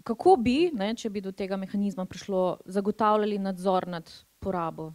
Kako bi, ne, če bi do tega mehanizma prišlo, zagotavljali nadzor nad porabo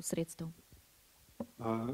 sredstev?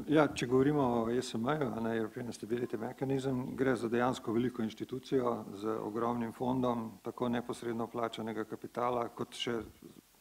Ja, če govorimo o ESM-ju, European Stability Mechanism, gre za dejansko veliko inštitucijo z ogromnim fondom, tako neposredno plačanega kapitala, kot še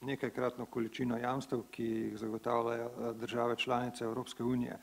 nekajkratno količino jamstev, ki jih zagotavljajo države članice Evropske unije.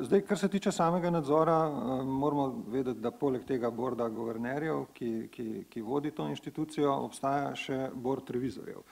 Zdaj, kar se tiče samega nadzora, moramo vedeti, da poleg tega borda guvernerjev, ki, ki, ki vodi to inštitucijo, obstaja še bord revizorjev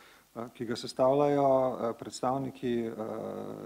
ki ga sestavljajo predstavniki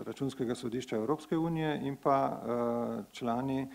Računskega sodišča Evropske unije in pa člani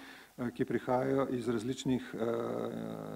ki prihajajo iz različnih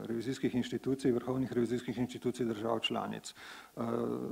revizijskih inštitucij, vrhovnih revizijskih inštitucij držav članic.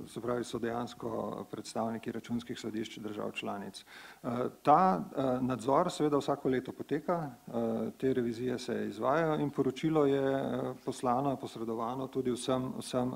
Se pravi, so dejansko predstavniki računskih sodišč držav članic. Ta nadzor seveda vsako leto poteka, te revizije se izvajajo in poročilo je poslano, posredovano tudi vsem, vsem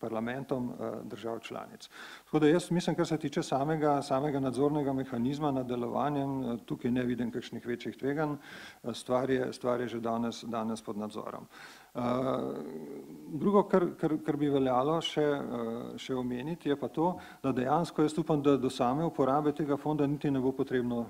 parlamentom držav članic. Tako da jaz mislim, kar se tiče samega, samega nadzornega mehanizma nad delovanjem, tukaj ne vidim kakšnih večjih tveganj, stvar je, stvar je že danes, danes pod nadzorom. Drugo, kar, kar, kar bi veljalo še, še omeniti, je pa to, da dejansko jaz upam, da do same uporabe tega fonda niti ne bo potrebno,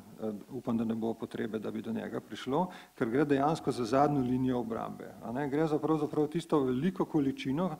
upam, da ne bo potrebe, da bi do njega prišlo, ker gre dejansko za zadnjo linijo obrambe, gre za pravzaprav tisto veliko količino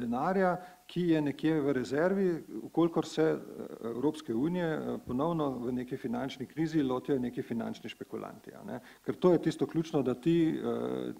denarja, ki je nekje v rezervi, v kolikor se Evropske unije ponovno v neki finančni krizi lotijo neki finančni špekulanti, ne. Ker to je tisto ključno, da ti,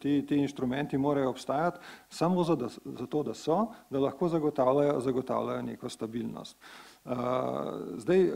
ti, ti inštrumenti morajo obstajati samo za, za to, da so, da lahko zagotavljajo, zagotavljajo neko stabilnost. Zdaj,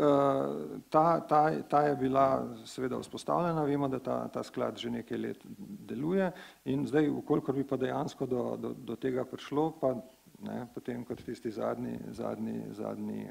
ta, ta, ta je bila seveda vzpostavljena, vemo, da ta, ta sklad že nekaj let deluje in zdaj, v kolikor bi pa dejansko do, do, do tega prišlo, pa ne, potem kot tisti zadnji, zadnji, zadnji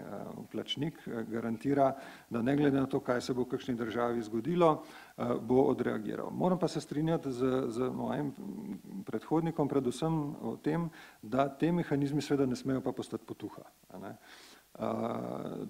plačnik garantira, da ne glede na to, kaj se bo v kakšni državi zgodilo, bo odreagiral. Moram pa se strinjati z, z mojim predhodnikom predvsem o tem, da te mehanizmi seveda ne smejo pa postati potuha, ne.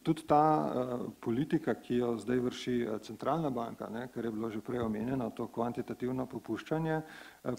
Tudi ta politika, ki jo zdaj vrši centralna banka, ne, kar je bilo že prej omenjeno, to kvantitativno popuščanje,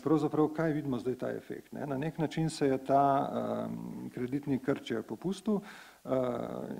pravzaprav kaj vidimo zdaj ta efekt, ne. Na neki način se je ta kreditni krč je popustil,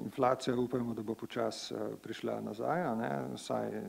inflacija upajmo, da bo počasi prišla nazaj, a ne, vsaj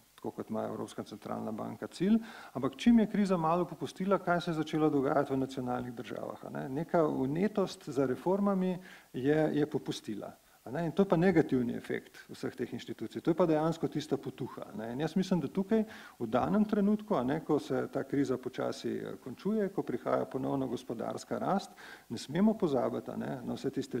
tako kot ima Evropska centralna banka cilj, ampak čim je kriza malo popustila, kaj se je začelo dogajati v nacionalnih državah, ne. Neka vnetost za reformami je, je popustila, in to je pa negativni efekt vseh teh inštitucij, to je pa dejansko tista potuha, ne, in jaz mislim, da tukaj v danem trenutku, ne, ko se ta kriza počasi končuje, ko prihaja ponovno gospodarska rast, ne smemo pozabiti, ne, na vse tiste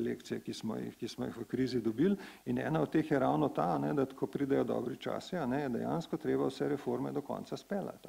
lekcije, ki smo jih, ki smo jih v krizi dobili, in ena od teh je ravno ta, ne, da ko pridejo dobri časi, ne, je dejansko treba vse reforme do konca speljati.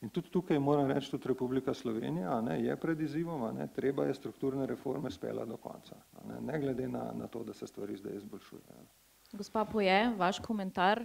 In tudi tukaj moram reči, tudi Republika Slovenija, a ne, je pred izzivom, a ne, treba je strukturne reforme speljati do konca, a ne, ne glede na, na to, da se stvari stvari zdaj izboljšujejo. Gospa Poje, vaš komentar,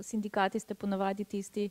sindikati ste ponavadi tisti,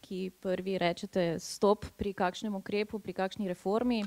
ki prvi rečete stop pri kakšnem ukrepu, pri kakšni reformi,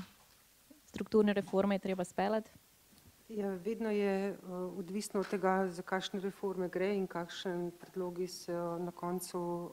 strukturne reforme je treba speljati? Ja, vedno je odvisno od tega, za kakšne reforme gre in kakšen predlogi so na koncu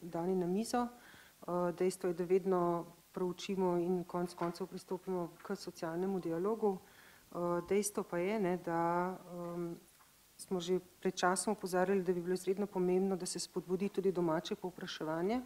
dani na mizo. Dejstvo je, da vedno proučimo in konec koncev pristopimo k socialnemu dialogu. Dejstvo pa je, ne, da smo že pred časom opozarjali, da bi bilo izredno pomembno, da se spodbudi tudi domače povpraševanje,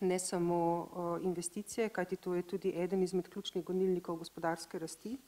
ne samo investicije, kajti to je tudi eden izmed ključnih gonilnikov gospodarske rasti.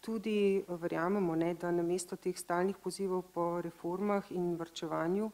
Tudi verjamemo, ne, da namesto teh stalnih pozivov po reformah in vrčevanju,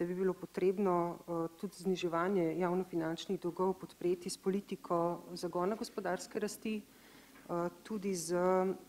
da bi bilo potrebno tudi zniževanje javnofinančnih dolgov podpreti s politiko zagona gospodarske rasti, tudi z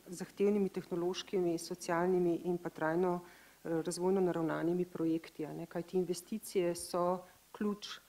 zahtevnimi tehnološkimi, socialnimi in pa trajno razvojno naravnanimi projekti, a ne, kajti investicije so ključ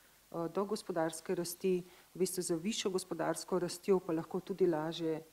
do gospodarske rasti, v bistvu z višjo gospodarsko rastjo pa lahko tudi lažje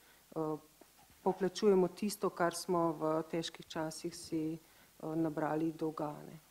poplačujemo tisto, kar smo v težkih časih si nabrali dolga, ne.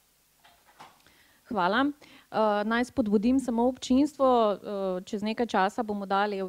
Hvala. Naj spodbudim samo občinstvo, čez nekaj časa bomo dali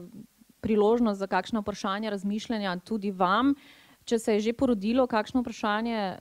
priložnost za kakšna vprašanja, razmišljanja tudi vam. Če se je že porodilo kakšno vprašanje,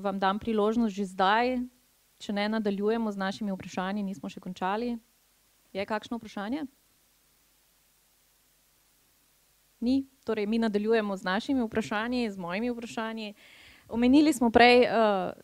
vam dam priložnost že zdaj, če ne, nadaljujemo z našimi vprašanji, nismo še končali. Je kakšno vprašanje? Ni, torej mi nadaljujemo z našimi vprašanji, z mojimi vprašanji. Omenili smo prej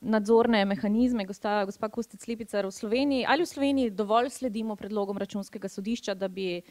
nadzorne mehanizme, gospa, gospa Kustec Lipicer, v Sloveniji, ali v Sloveniji dovolj sledimo predlogom Računskega sodišča, da bi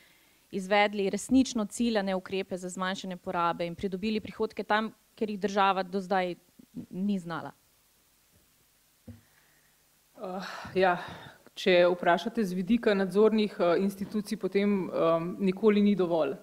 izvedli resnično ciljane ukrepe za zmanjšanje porabe in pridobili prihodke tam, kjer jih država do zdaj ni znala? Ja, če vprašate z vidika nadzornih institucij, potem nikoli ni dovolj.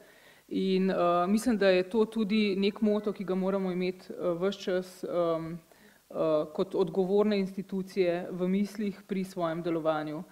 In mislim, da je to tudi neki moto, ki ga moramo imeti ves čas kot odgovorne institucije v mislih pri svojem delovanju.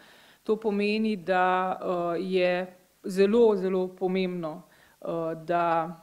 To pomeni, da je zelo, zelo pomembno, da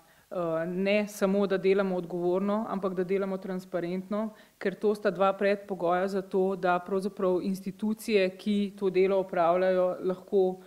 ne samo, da delamo odgovorno, ampak da delamo transparentno, ker to sta dva predpogoja za to, da pravzaprav institucije, ki to delo opravljajo, lahko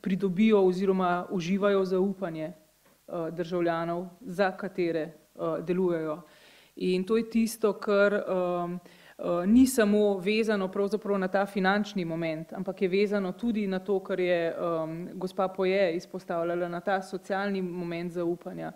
pridobijo oziroma uživajo zaupanje državljanov, za katere delujejo. In to je tisto, kar ni samo vezano pravzaprav na ta finančni moment, ampak je vezano tudi na to, kar je gospa Poje izpostavljala, na ta socialni moment zaupanja,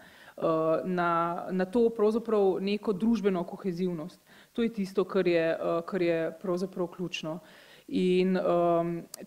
na, na to pravzaprav neko družbeno kohezivnost. To je tisto, kar je, kar je pravzaprav ključno. In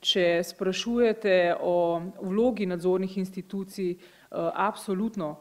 če sprašujete o vlogi nadzornih institucij, absolutno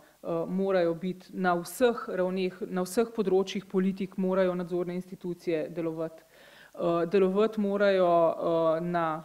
morajo biti na vseh ravneh, na vseh področjih politik morajo nadzorne institucije delovati. Delovati morajo na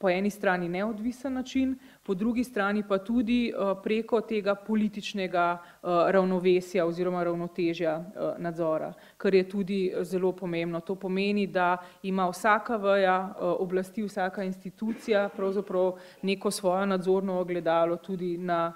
po eni strani neodvisen način, po drugi strani pa tudi preko tega političnega ravnovesja oziroma ravnotežja nadzora, kar je tudi zelo pomembno. To pomeni, da ima vsaka veja oblasti, vsaka institucija pravzaprav neko svoje nadzorno ogledalo tudi na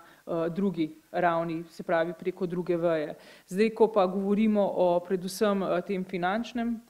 drugi ravni, se pravi preko druge veje. Zdaj, ko pa govorimo o predvsem tem finančnem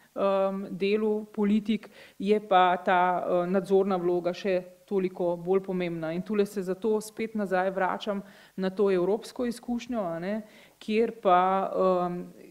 delu politik, je pa ta nadzorna vloga še toliko bolj pomembna. In tule se zato spet nazaj vračam na to evropsko izkušnjo, ne, kjer pa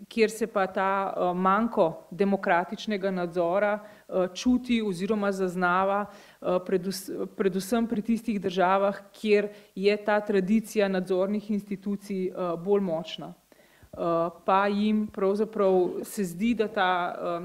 kjer se pa ta manko demokratičnega nadzora čuti oziroma zaznava predvsem pri tistih državah, kjer je ta tradicija nadzornih institucij bolj močna. Pa jim pravzaprav se zdi, da ta,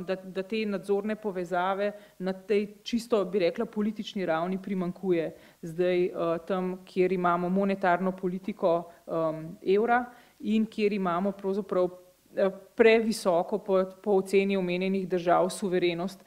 da, da te nadzorne povezave na tej čisto, bi rekla, politični ravni primanjkuje. Zdaj tam, kjer imamo monetarno politiko evra in kjer imamo pravzaprav previsoko po, po oceni omenjenih držav suverenost,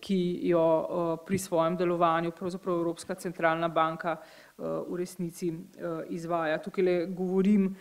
ki jo pri svojem delovanju pravzaprav Evropska centralna banka v resnici izvaja. Tukajle govorim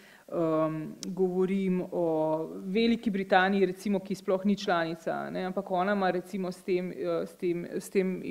govorim o Veliki Britaniji recimo, ki sploh ni članica, ne, ampak ona ima recimo s tem, s tem, s tem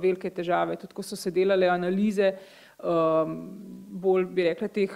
velike težave, tudi ko so se delale analize bolj, bi rekla, teh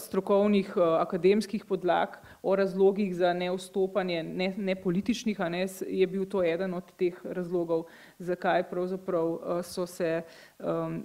strokovnih akademskih podlag o razlogih za nevstopanje nepolitičnih, a ne, je bil to eden od teh razlogov, zakaj pravzaprav so se,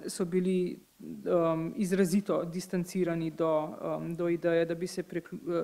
so bili izrazito distancirani do, do ideje, da bi se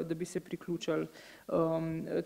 da bi se priključili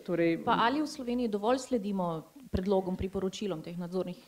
torej. Pa ali v Sloveniji dovolj sledimo predlogom, priporočilom teh nadzornih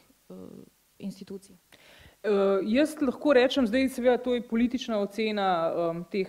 institucij? Jaz lahko rečem, zdaj seveda to je politična ocena teh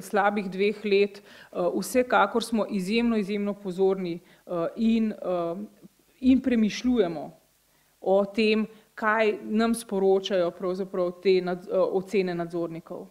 slabih dveh let, vsekakor smo izjemno, izjemno pozorni in in premišljujemo o tem, kaj nam sporočajo te ocene nadzornikov.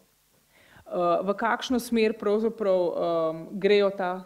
v kakšno smer pravzaprav um, grejo, ta,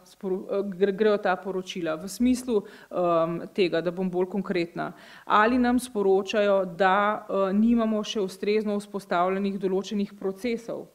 grejo ta poročila. V smislu um, tega, da bom bolj konkretna, ali nam sporočajo, da uh, nimamo še ustrezno vzpostavljenih določenih procesov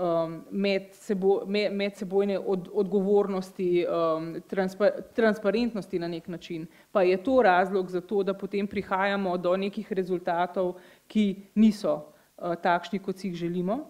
um, med, sebo, med, medsebojne od, odgovornosti, um, transpa, transparentnosti na nek način. Pa je to razlog za to, da potem prihajamo do nekih rezultatov, ki niso uh, takšni, kot si jih želimo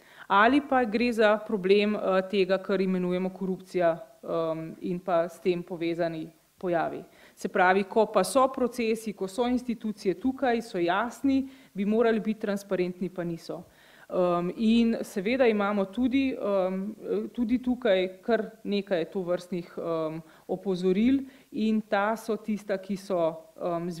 ali pa gre za problem uh, tega, kar imenujemo korupcija um, in pa s tem povezani pojavi. Se pravi, ko pa so procesi, ko so institucije tukaj, so jasni, bi morali biti transparentni, pa niso. Um, in seveda imamo tudi, um, tudi tukaj kar nekaj tovrstnih um, opozoril in ta so tista, ki so um, z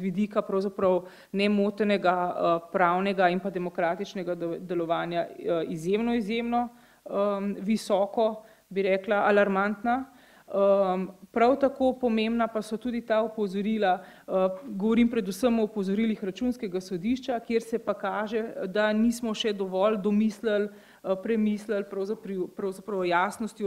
vidika pravzaprav nemotenega uh, pravnega in pa demokratičnega delovanja uh, izjemno, izjemno um, visoko, bi rekla, alarmantna. Um, prav tako pomembna pa so tudi ta opozorila, uh, govorim predvsem o opozorilih računskega sodišča, kjer se pa kaže, da nismo še dovolj domislili, uh, premislili pravzaprav, pravzaprav jasnosti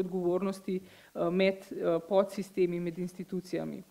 odgovornosti uh, med uh, podsistemi, med institucijami.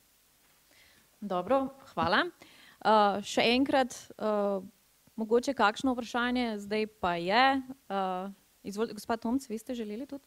Dobro, hvala. Uh, še enkrat, uh, mogoče kakšno vprašanje, zdaj pa je. Uh, izvolite, gospod Tomc, vi ste želeli tudi?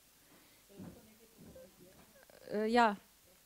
Uh, ja,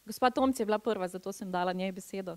gospod Tomc je bila prva, zato sem dala njej besedo.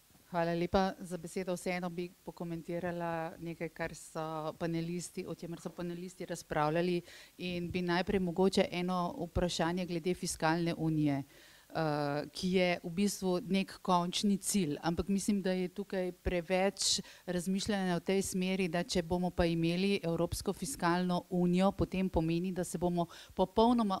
Hvala lepa za besedo. Vseeno bi pokomentirala nekaj, kar so panelisti, o čemer so panelisti razpravljali in bi najprej mogoče eno vprašanje glede fiskalne unije. Uh, uh, ki je v bistvu nek končni cilj. Ampak mislim, da je tukaj preveč razmišljanja v tej smeri, da če bomo pa imeli Evropsko fiskalno unijo, potem pomeni, da se bomo popolnoma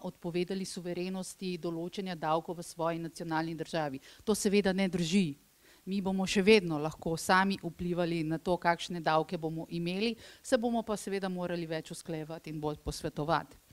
odpovedali suverenosti določenja davkov v svoji nacionalni državi. To seveda ne drži. Mi bomo še vedno lahko sami vplivali na to, kakšne davke bomo imeli, se bomo pa seveda morali več usklejevati in bolj posvetovati.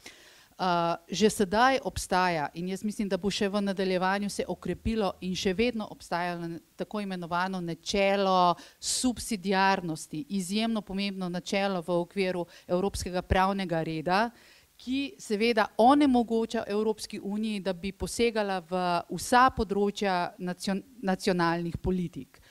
Uh, že sedaj obstaja in jaz mislim, da bo še v nadaljevanju se okrepilo in še vedno obstajalo tako imenovano načelo subsidijarnosti, izjemno pomembno načelo v okviru evropskega pravnega reda, ki seveda onemogoča Evropski uniji, da bi posegala v vsa področja nacion nacionalnih politik.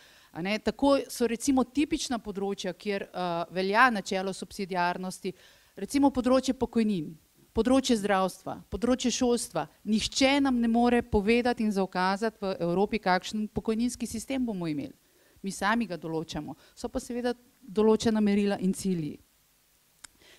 Tako so recimo tipična področja, kjer uh, velja načelo subsidijarnosti, recimo področje pokojnin področje zdravstva, področje šolstva. Nihče nam ne more povedati in zaukazati v Evropi, kakšen pokojninski sistem bomo imeli. Mi sami ga določamo. So pa seveda določena merila in cilji.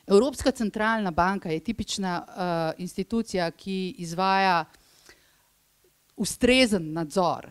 Evropska centralna banka je tipična uh, institucija, ki izvaja ustrezen nadzor.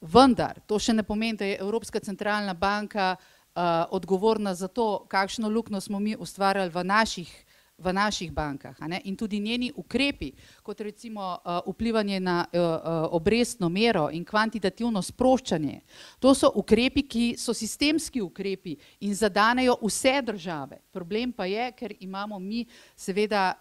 Vendar, to še ne pomeni, da je Evropska centralna banka uh, odgovorna za to, kakšno lukno smo mi ustvarjali v naših v naših bankah in tudi njeni ukrepi, kot recimo uh, vplivanje na uh, uh, obrestno mero in kvantitativno sproščanje, to so ukrepi, ki so sistemski ukrepi in zadanejo vse države. Problem pa je, ker imamo mi seveda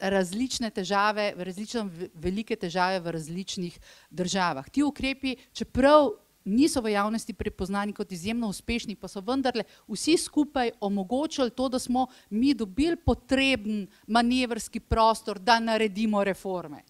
različne težave, različne velike težave v različnih državah. Ti ukrepi, čeprav niso v javnosti prepoznani kot izjemno uspešni, pa so vendarle vsi skupaj omogočili to, da smo mi dobili potreben manevrski prostor, da naredimo reforme.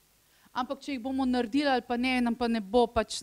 Ampak, če jih bomo naredili ali pa ne, nam pa ne bo pač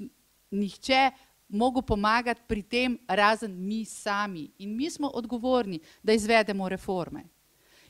nihče mogel pomagati pri tem, razen mi sami. In mi smo odgovorni, da izvedemo reforme.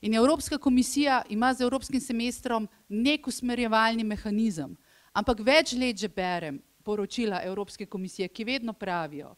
In Evropska komisija ima z Evropskim semestrom nek usmerjevalni mehanizem. Ampak več let že berem, poročila Evropske komisije, ki vedno pravijo,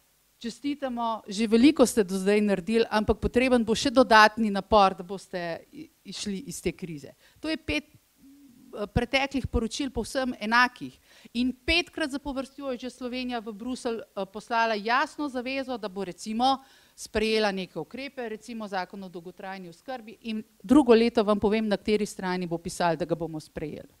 čestitamo, že veliko ste do zdaj naredili, ampak potreben bo še dodatni napor, da boste išli iz te krize. To je pet eh, preteklih poročil povsem enakih in petkrat zapovrstjo je že Slovenija v Brusel eh, poslala jasno zavezo, da bo recimo sprejela neke ukrepe, recimo zakon o dolgotrajni oskrbi in drugo leto vam povem, na kateri strani bo pisali, da ga bomo sprejeli.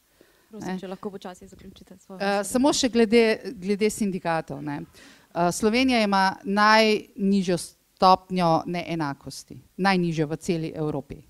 Prosim, če lahko počasi zaključite svoje. Uh, samo še glede, glede sindikatov. Ne. Uh, Slovenija ima najnižjo stopnjo neenakosti, najnižjo v celi Evropi.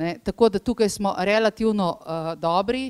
Ne. Tako da tukaj smo relativno uh, dobri.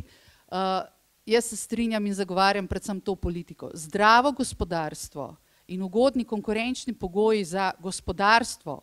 Uh, jaz se strinjam in zagovarjam predvsem to politiko. Zdravo gospodarstvo in ugodni konkurenčni pogoji za gospodarstvo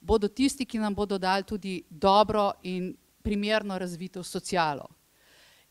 bodo tisti, ki nam bodo dali tudi dobro in primerno razvito socialo.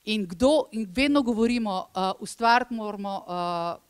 In kdo, in vedno govorimo, uh, ustvariti moramo uh,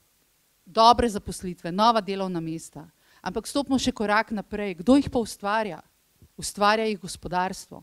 dobre zaposlitve, nova delovna mesta, ampak stopimo še korak naprej. Kdo jih pa ustvarja? Ustvarja jih gospodarstvo.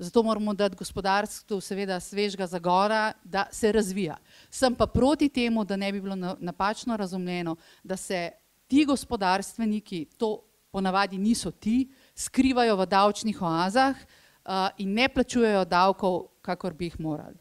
Zato moramo dati gospodarstvu seveda svežga zagora, da se razvija. Sem pa proti temu, da ne bi bilo napačno razumljeno, da se ti gospodarstveniki, to ponavadi niso ti, skrivajo v davčnih oazah uh, in ne plačujejo davkov, kakor bi jih morali.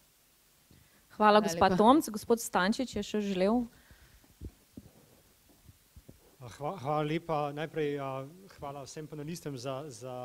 Hvala, gospod Tomc. Gospod Stančič je še želel. Hvala lepa. Najprej hvala vsem panelistom za, za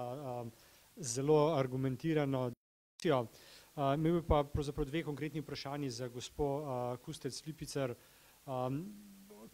zelo argumentirano diskusijo. Imel bi pa pravzaprav dve konkretni vprašanji za gospod Kustec Lipicer,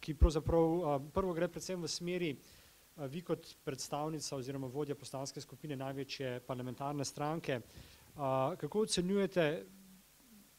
ki pravzaprav prvo gre predvsem v smeri, vi kot predstavnica oziroma vodja poslanske skupine največje parlamentarne stranke, kako ocenjujete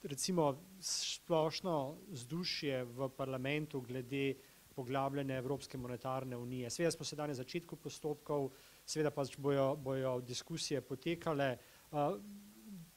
recimo splošno vzdušje v parlamentu glede poglabljanja Evropske monetarne unije. Seveda smo sedaj na začetku postopkov, seveda pač bojo, bojo diskusije potekale.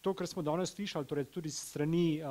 To, kar smo danes slišali, torej tudi strani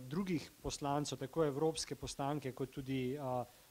drugih poslancev, tako evropske poslanke, kot tudi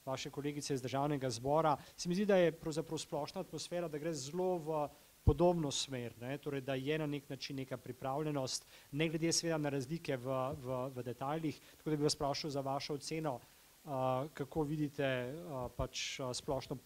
vaše kolegice iz državnega zbora, se mi zdi, da je pravzaprav splošna atmosfera, da gre zelo v podobno smer, ne, torej da je na nek način neka pripravljenost, ne glede seveda na razlike v, v, v detaljih, tako da bi vas vprašal za vašo oceno, uh, kako vidite uh, pač splošno,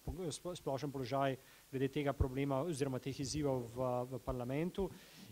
splošen položaj glede tega problema oziroma teh izzivov v, v parlamentu.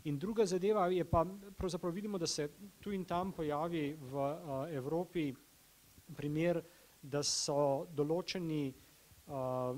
In druga zadeva je pa, pravzaprav vidimo, da se tu in tam pojavi v uh, Evropi primer, da so določeni uh,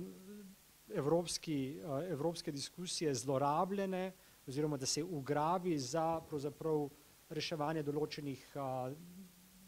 evropski, eh, evropske diskusije zlorabljene oziroma da se ugrabi za pravzaprav reševanje določenih eh,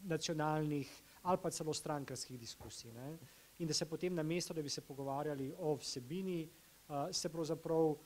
nacionalnih ali pa celo strankarskih diskusij. Ne? In da se potem na mesto, da bi se pogovarjali o vsebini, eh, se pravzaprav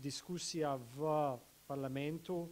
diskusija v parlamentu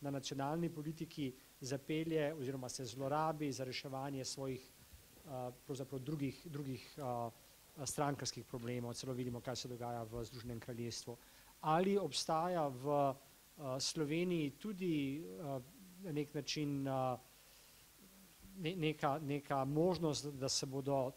na nacionalni politiki zapelje oziroma se zlorabi za reševanje svojih pravzaprav drugih, drugih strankarskih problemov, celo vidimo, kaj se dogaja v Združenem kraljestvu. Ali obstaja v Sloveniji tudi na nek način neka, neka možnost, da se bodo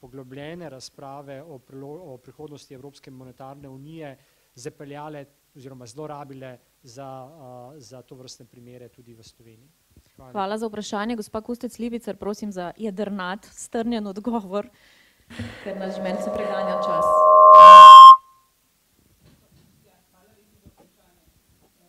poglobljene razprave o, o prihodnosti Evropske monetarne unije zapeljale oziroma zlorabile za, za to vrstne primere tudi v Sloveniji. Hvala. Hvala za vprašanje. Gospa Kustec Libicer, prosim za jedrnat, strnjen odgovor ker nas meni se preganja čas.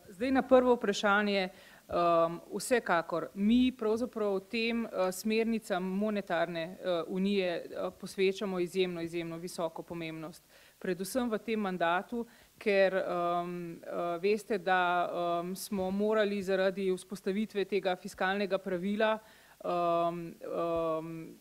Zdaj na prvo vprašanje, um, vsekakor, mi pravzaprav tem uh, smernicam monetarne uh, unije uh, posvečamo izjemno, izjemno visoko pomembnost. Predvsem v tem mandatu, ker um, uh, veste, da um, smo morali zaradi vzpostavitve tega fiskalnega pravila um, um,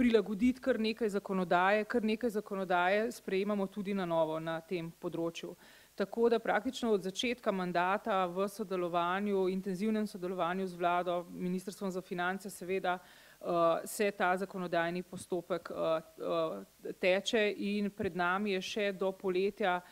prilagoditi kar nekaj zakonodaje, kar nekaj zakonodaje sprejemamo tudi na novo na tem področju. Tako da praktično od začetka mandata v sodelovanju, intenzivnem sodelovanju z vlado, ministrstvom za finance seveda, uh, se ta zakonodajni postopek uh, uh, teče in pred nami je še do poletja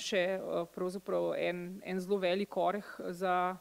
še pravzaprav en, en zelo velik oreh za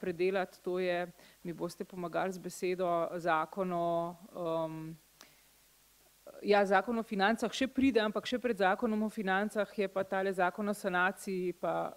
predelati, to je, mi boste pomagali z besedo, zakon o um, ja, zakon o financah še pride, ampak še pred zakonom o financah je pa tale zakon o sanaciji, pa,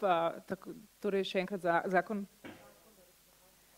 pa tako, torej še enkrat za, zakon,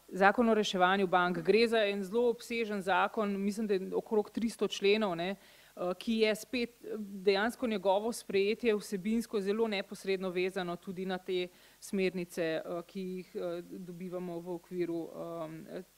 zakon o reševanju bank. Gre za en zelo obsežen zakon, mislim, da je okrog 300 členov, ne, eh, ki je spet dejansko njegovo sprejetje vsebinsko zelo neposredno vezano tudi na te smernice, eh, ki jih eh, dobivamo v okviru,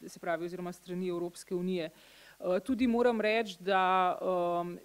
se pravi, oziroma strani Evropske unije. Eh, tudi moram reči, da um,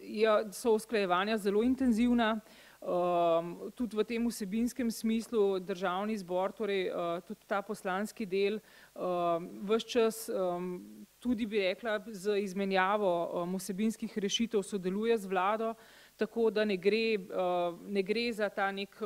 so usklajevanja zelo intenzivna, um, tudi v tem vsebinskem smislu državni zbor, torej uh, tudi ta poslanski del, um, vse čas tudi bi rekla z izmenjavo vsebinskih rešitev sodeluje z vlado, tako da ne gre, uh, ne gre za ta nek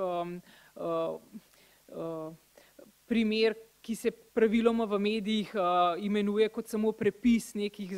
primer, ki se praviloma v medijih imenuje kot samo prepis nekih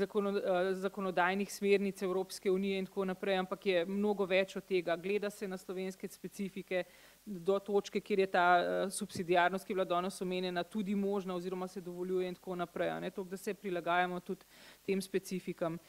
zakonodajnih smernic Evropske unije in tako naprej, ampak je mnogo več od tega. Gleda se na slovenske specifike do točke, kjer je ta subsidijarnost, ki je bila danes omenjena, tudi možna oziroma se dovoljuje in tako naprej, ne, tako da se prilagajamo tudi tem specifikam.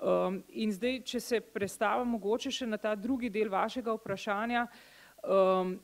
Um, in zdaj, če se prestavim mogoče še na ta drugi del vašega vprašanja, um,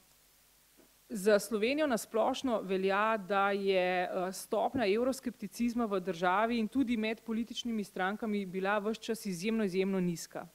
za Slovenijo nasplošno velja, da je stopnja evroskepticizma v državi in tudi med političnimi strankami bila ves čas izjemno, izjemno nizka.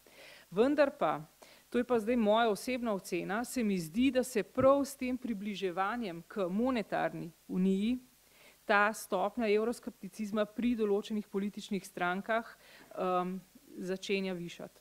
Vendar pa, to je pa zdaj moja osebna ocena, se mi zdi, da se prav s tem približevanjem k monetarni uniji ta stopnja evroskepticizma pri določenih političnih strankah um, začenja višati.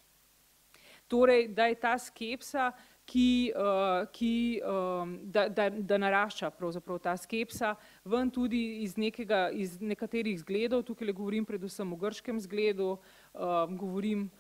Torej, da je ta skepsa, ki, uh, ki um, da, da, da narašča pravzaprav ta skepsa, ven tudi iz, nekega, iz nekaterih zgledov, tukaj le govorim predvsem o grškem zgledu, uh, govorim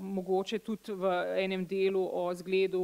mogoče tudi v enem delu o zgledu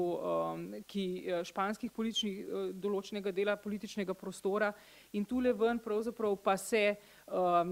ki španskih političnih, določenega dela političnega prostora. In tule ven pravzaprav pa se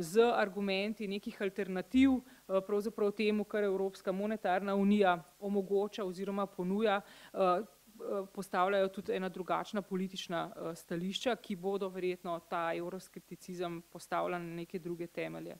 z argumenti nekih alternativ pravzaprav temu, kar Evropska monetarna unija omogoča oziroma ponuja, postavljajo tudi ena drugačna politična stališča, ki bodo verjetno ta evroskepticizem postavila na neke druge temelje.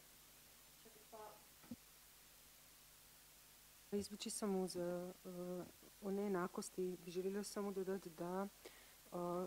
Jaz bi čisto samo z, uh, o neenakosti bi želela samo dodati, da uh,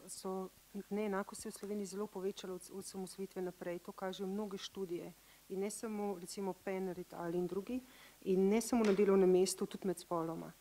so neenakosti v Sloveniji zelo povečale od, od samosvitve naprej. To kažejo mnoge študije in ne samo recimo Penrit ali in drugi in ne samo na delovnem mestu, tudi med spoloma.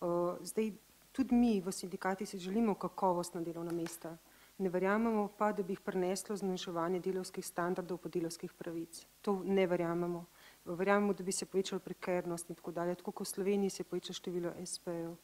Uh, zdaj, tudi mi v sindikati si želimo kakovost na delovna mesta. Ne verjamemo pa, da bi jih prineslo zmanjševanje delovskih standardov pa delovskih pravic. To ne verjamemo verjamemo, da bi se povečala prekernost in tako dalje, tako kot v Sloveniji se poveča število SP-jev.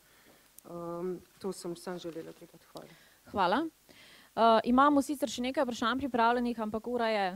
Um, to sem sam želela povedati. Hvala. Hvala. Uh, imamo sicer še nekaj vprašanj pripravljenih, ampak ura je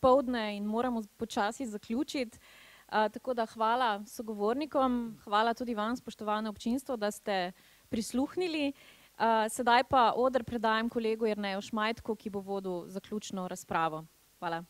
povdne in moramo počasi zaključiti. Uh, tako da hvala sogovornikom, hvala tudi vam, spoštovane občinstvo, da ste prisluhnili. Uh, sedaj pa odr predajam kolegu Jerneju Šmajtku, ki bo vodil zaključno razpravo. Hvala.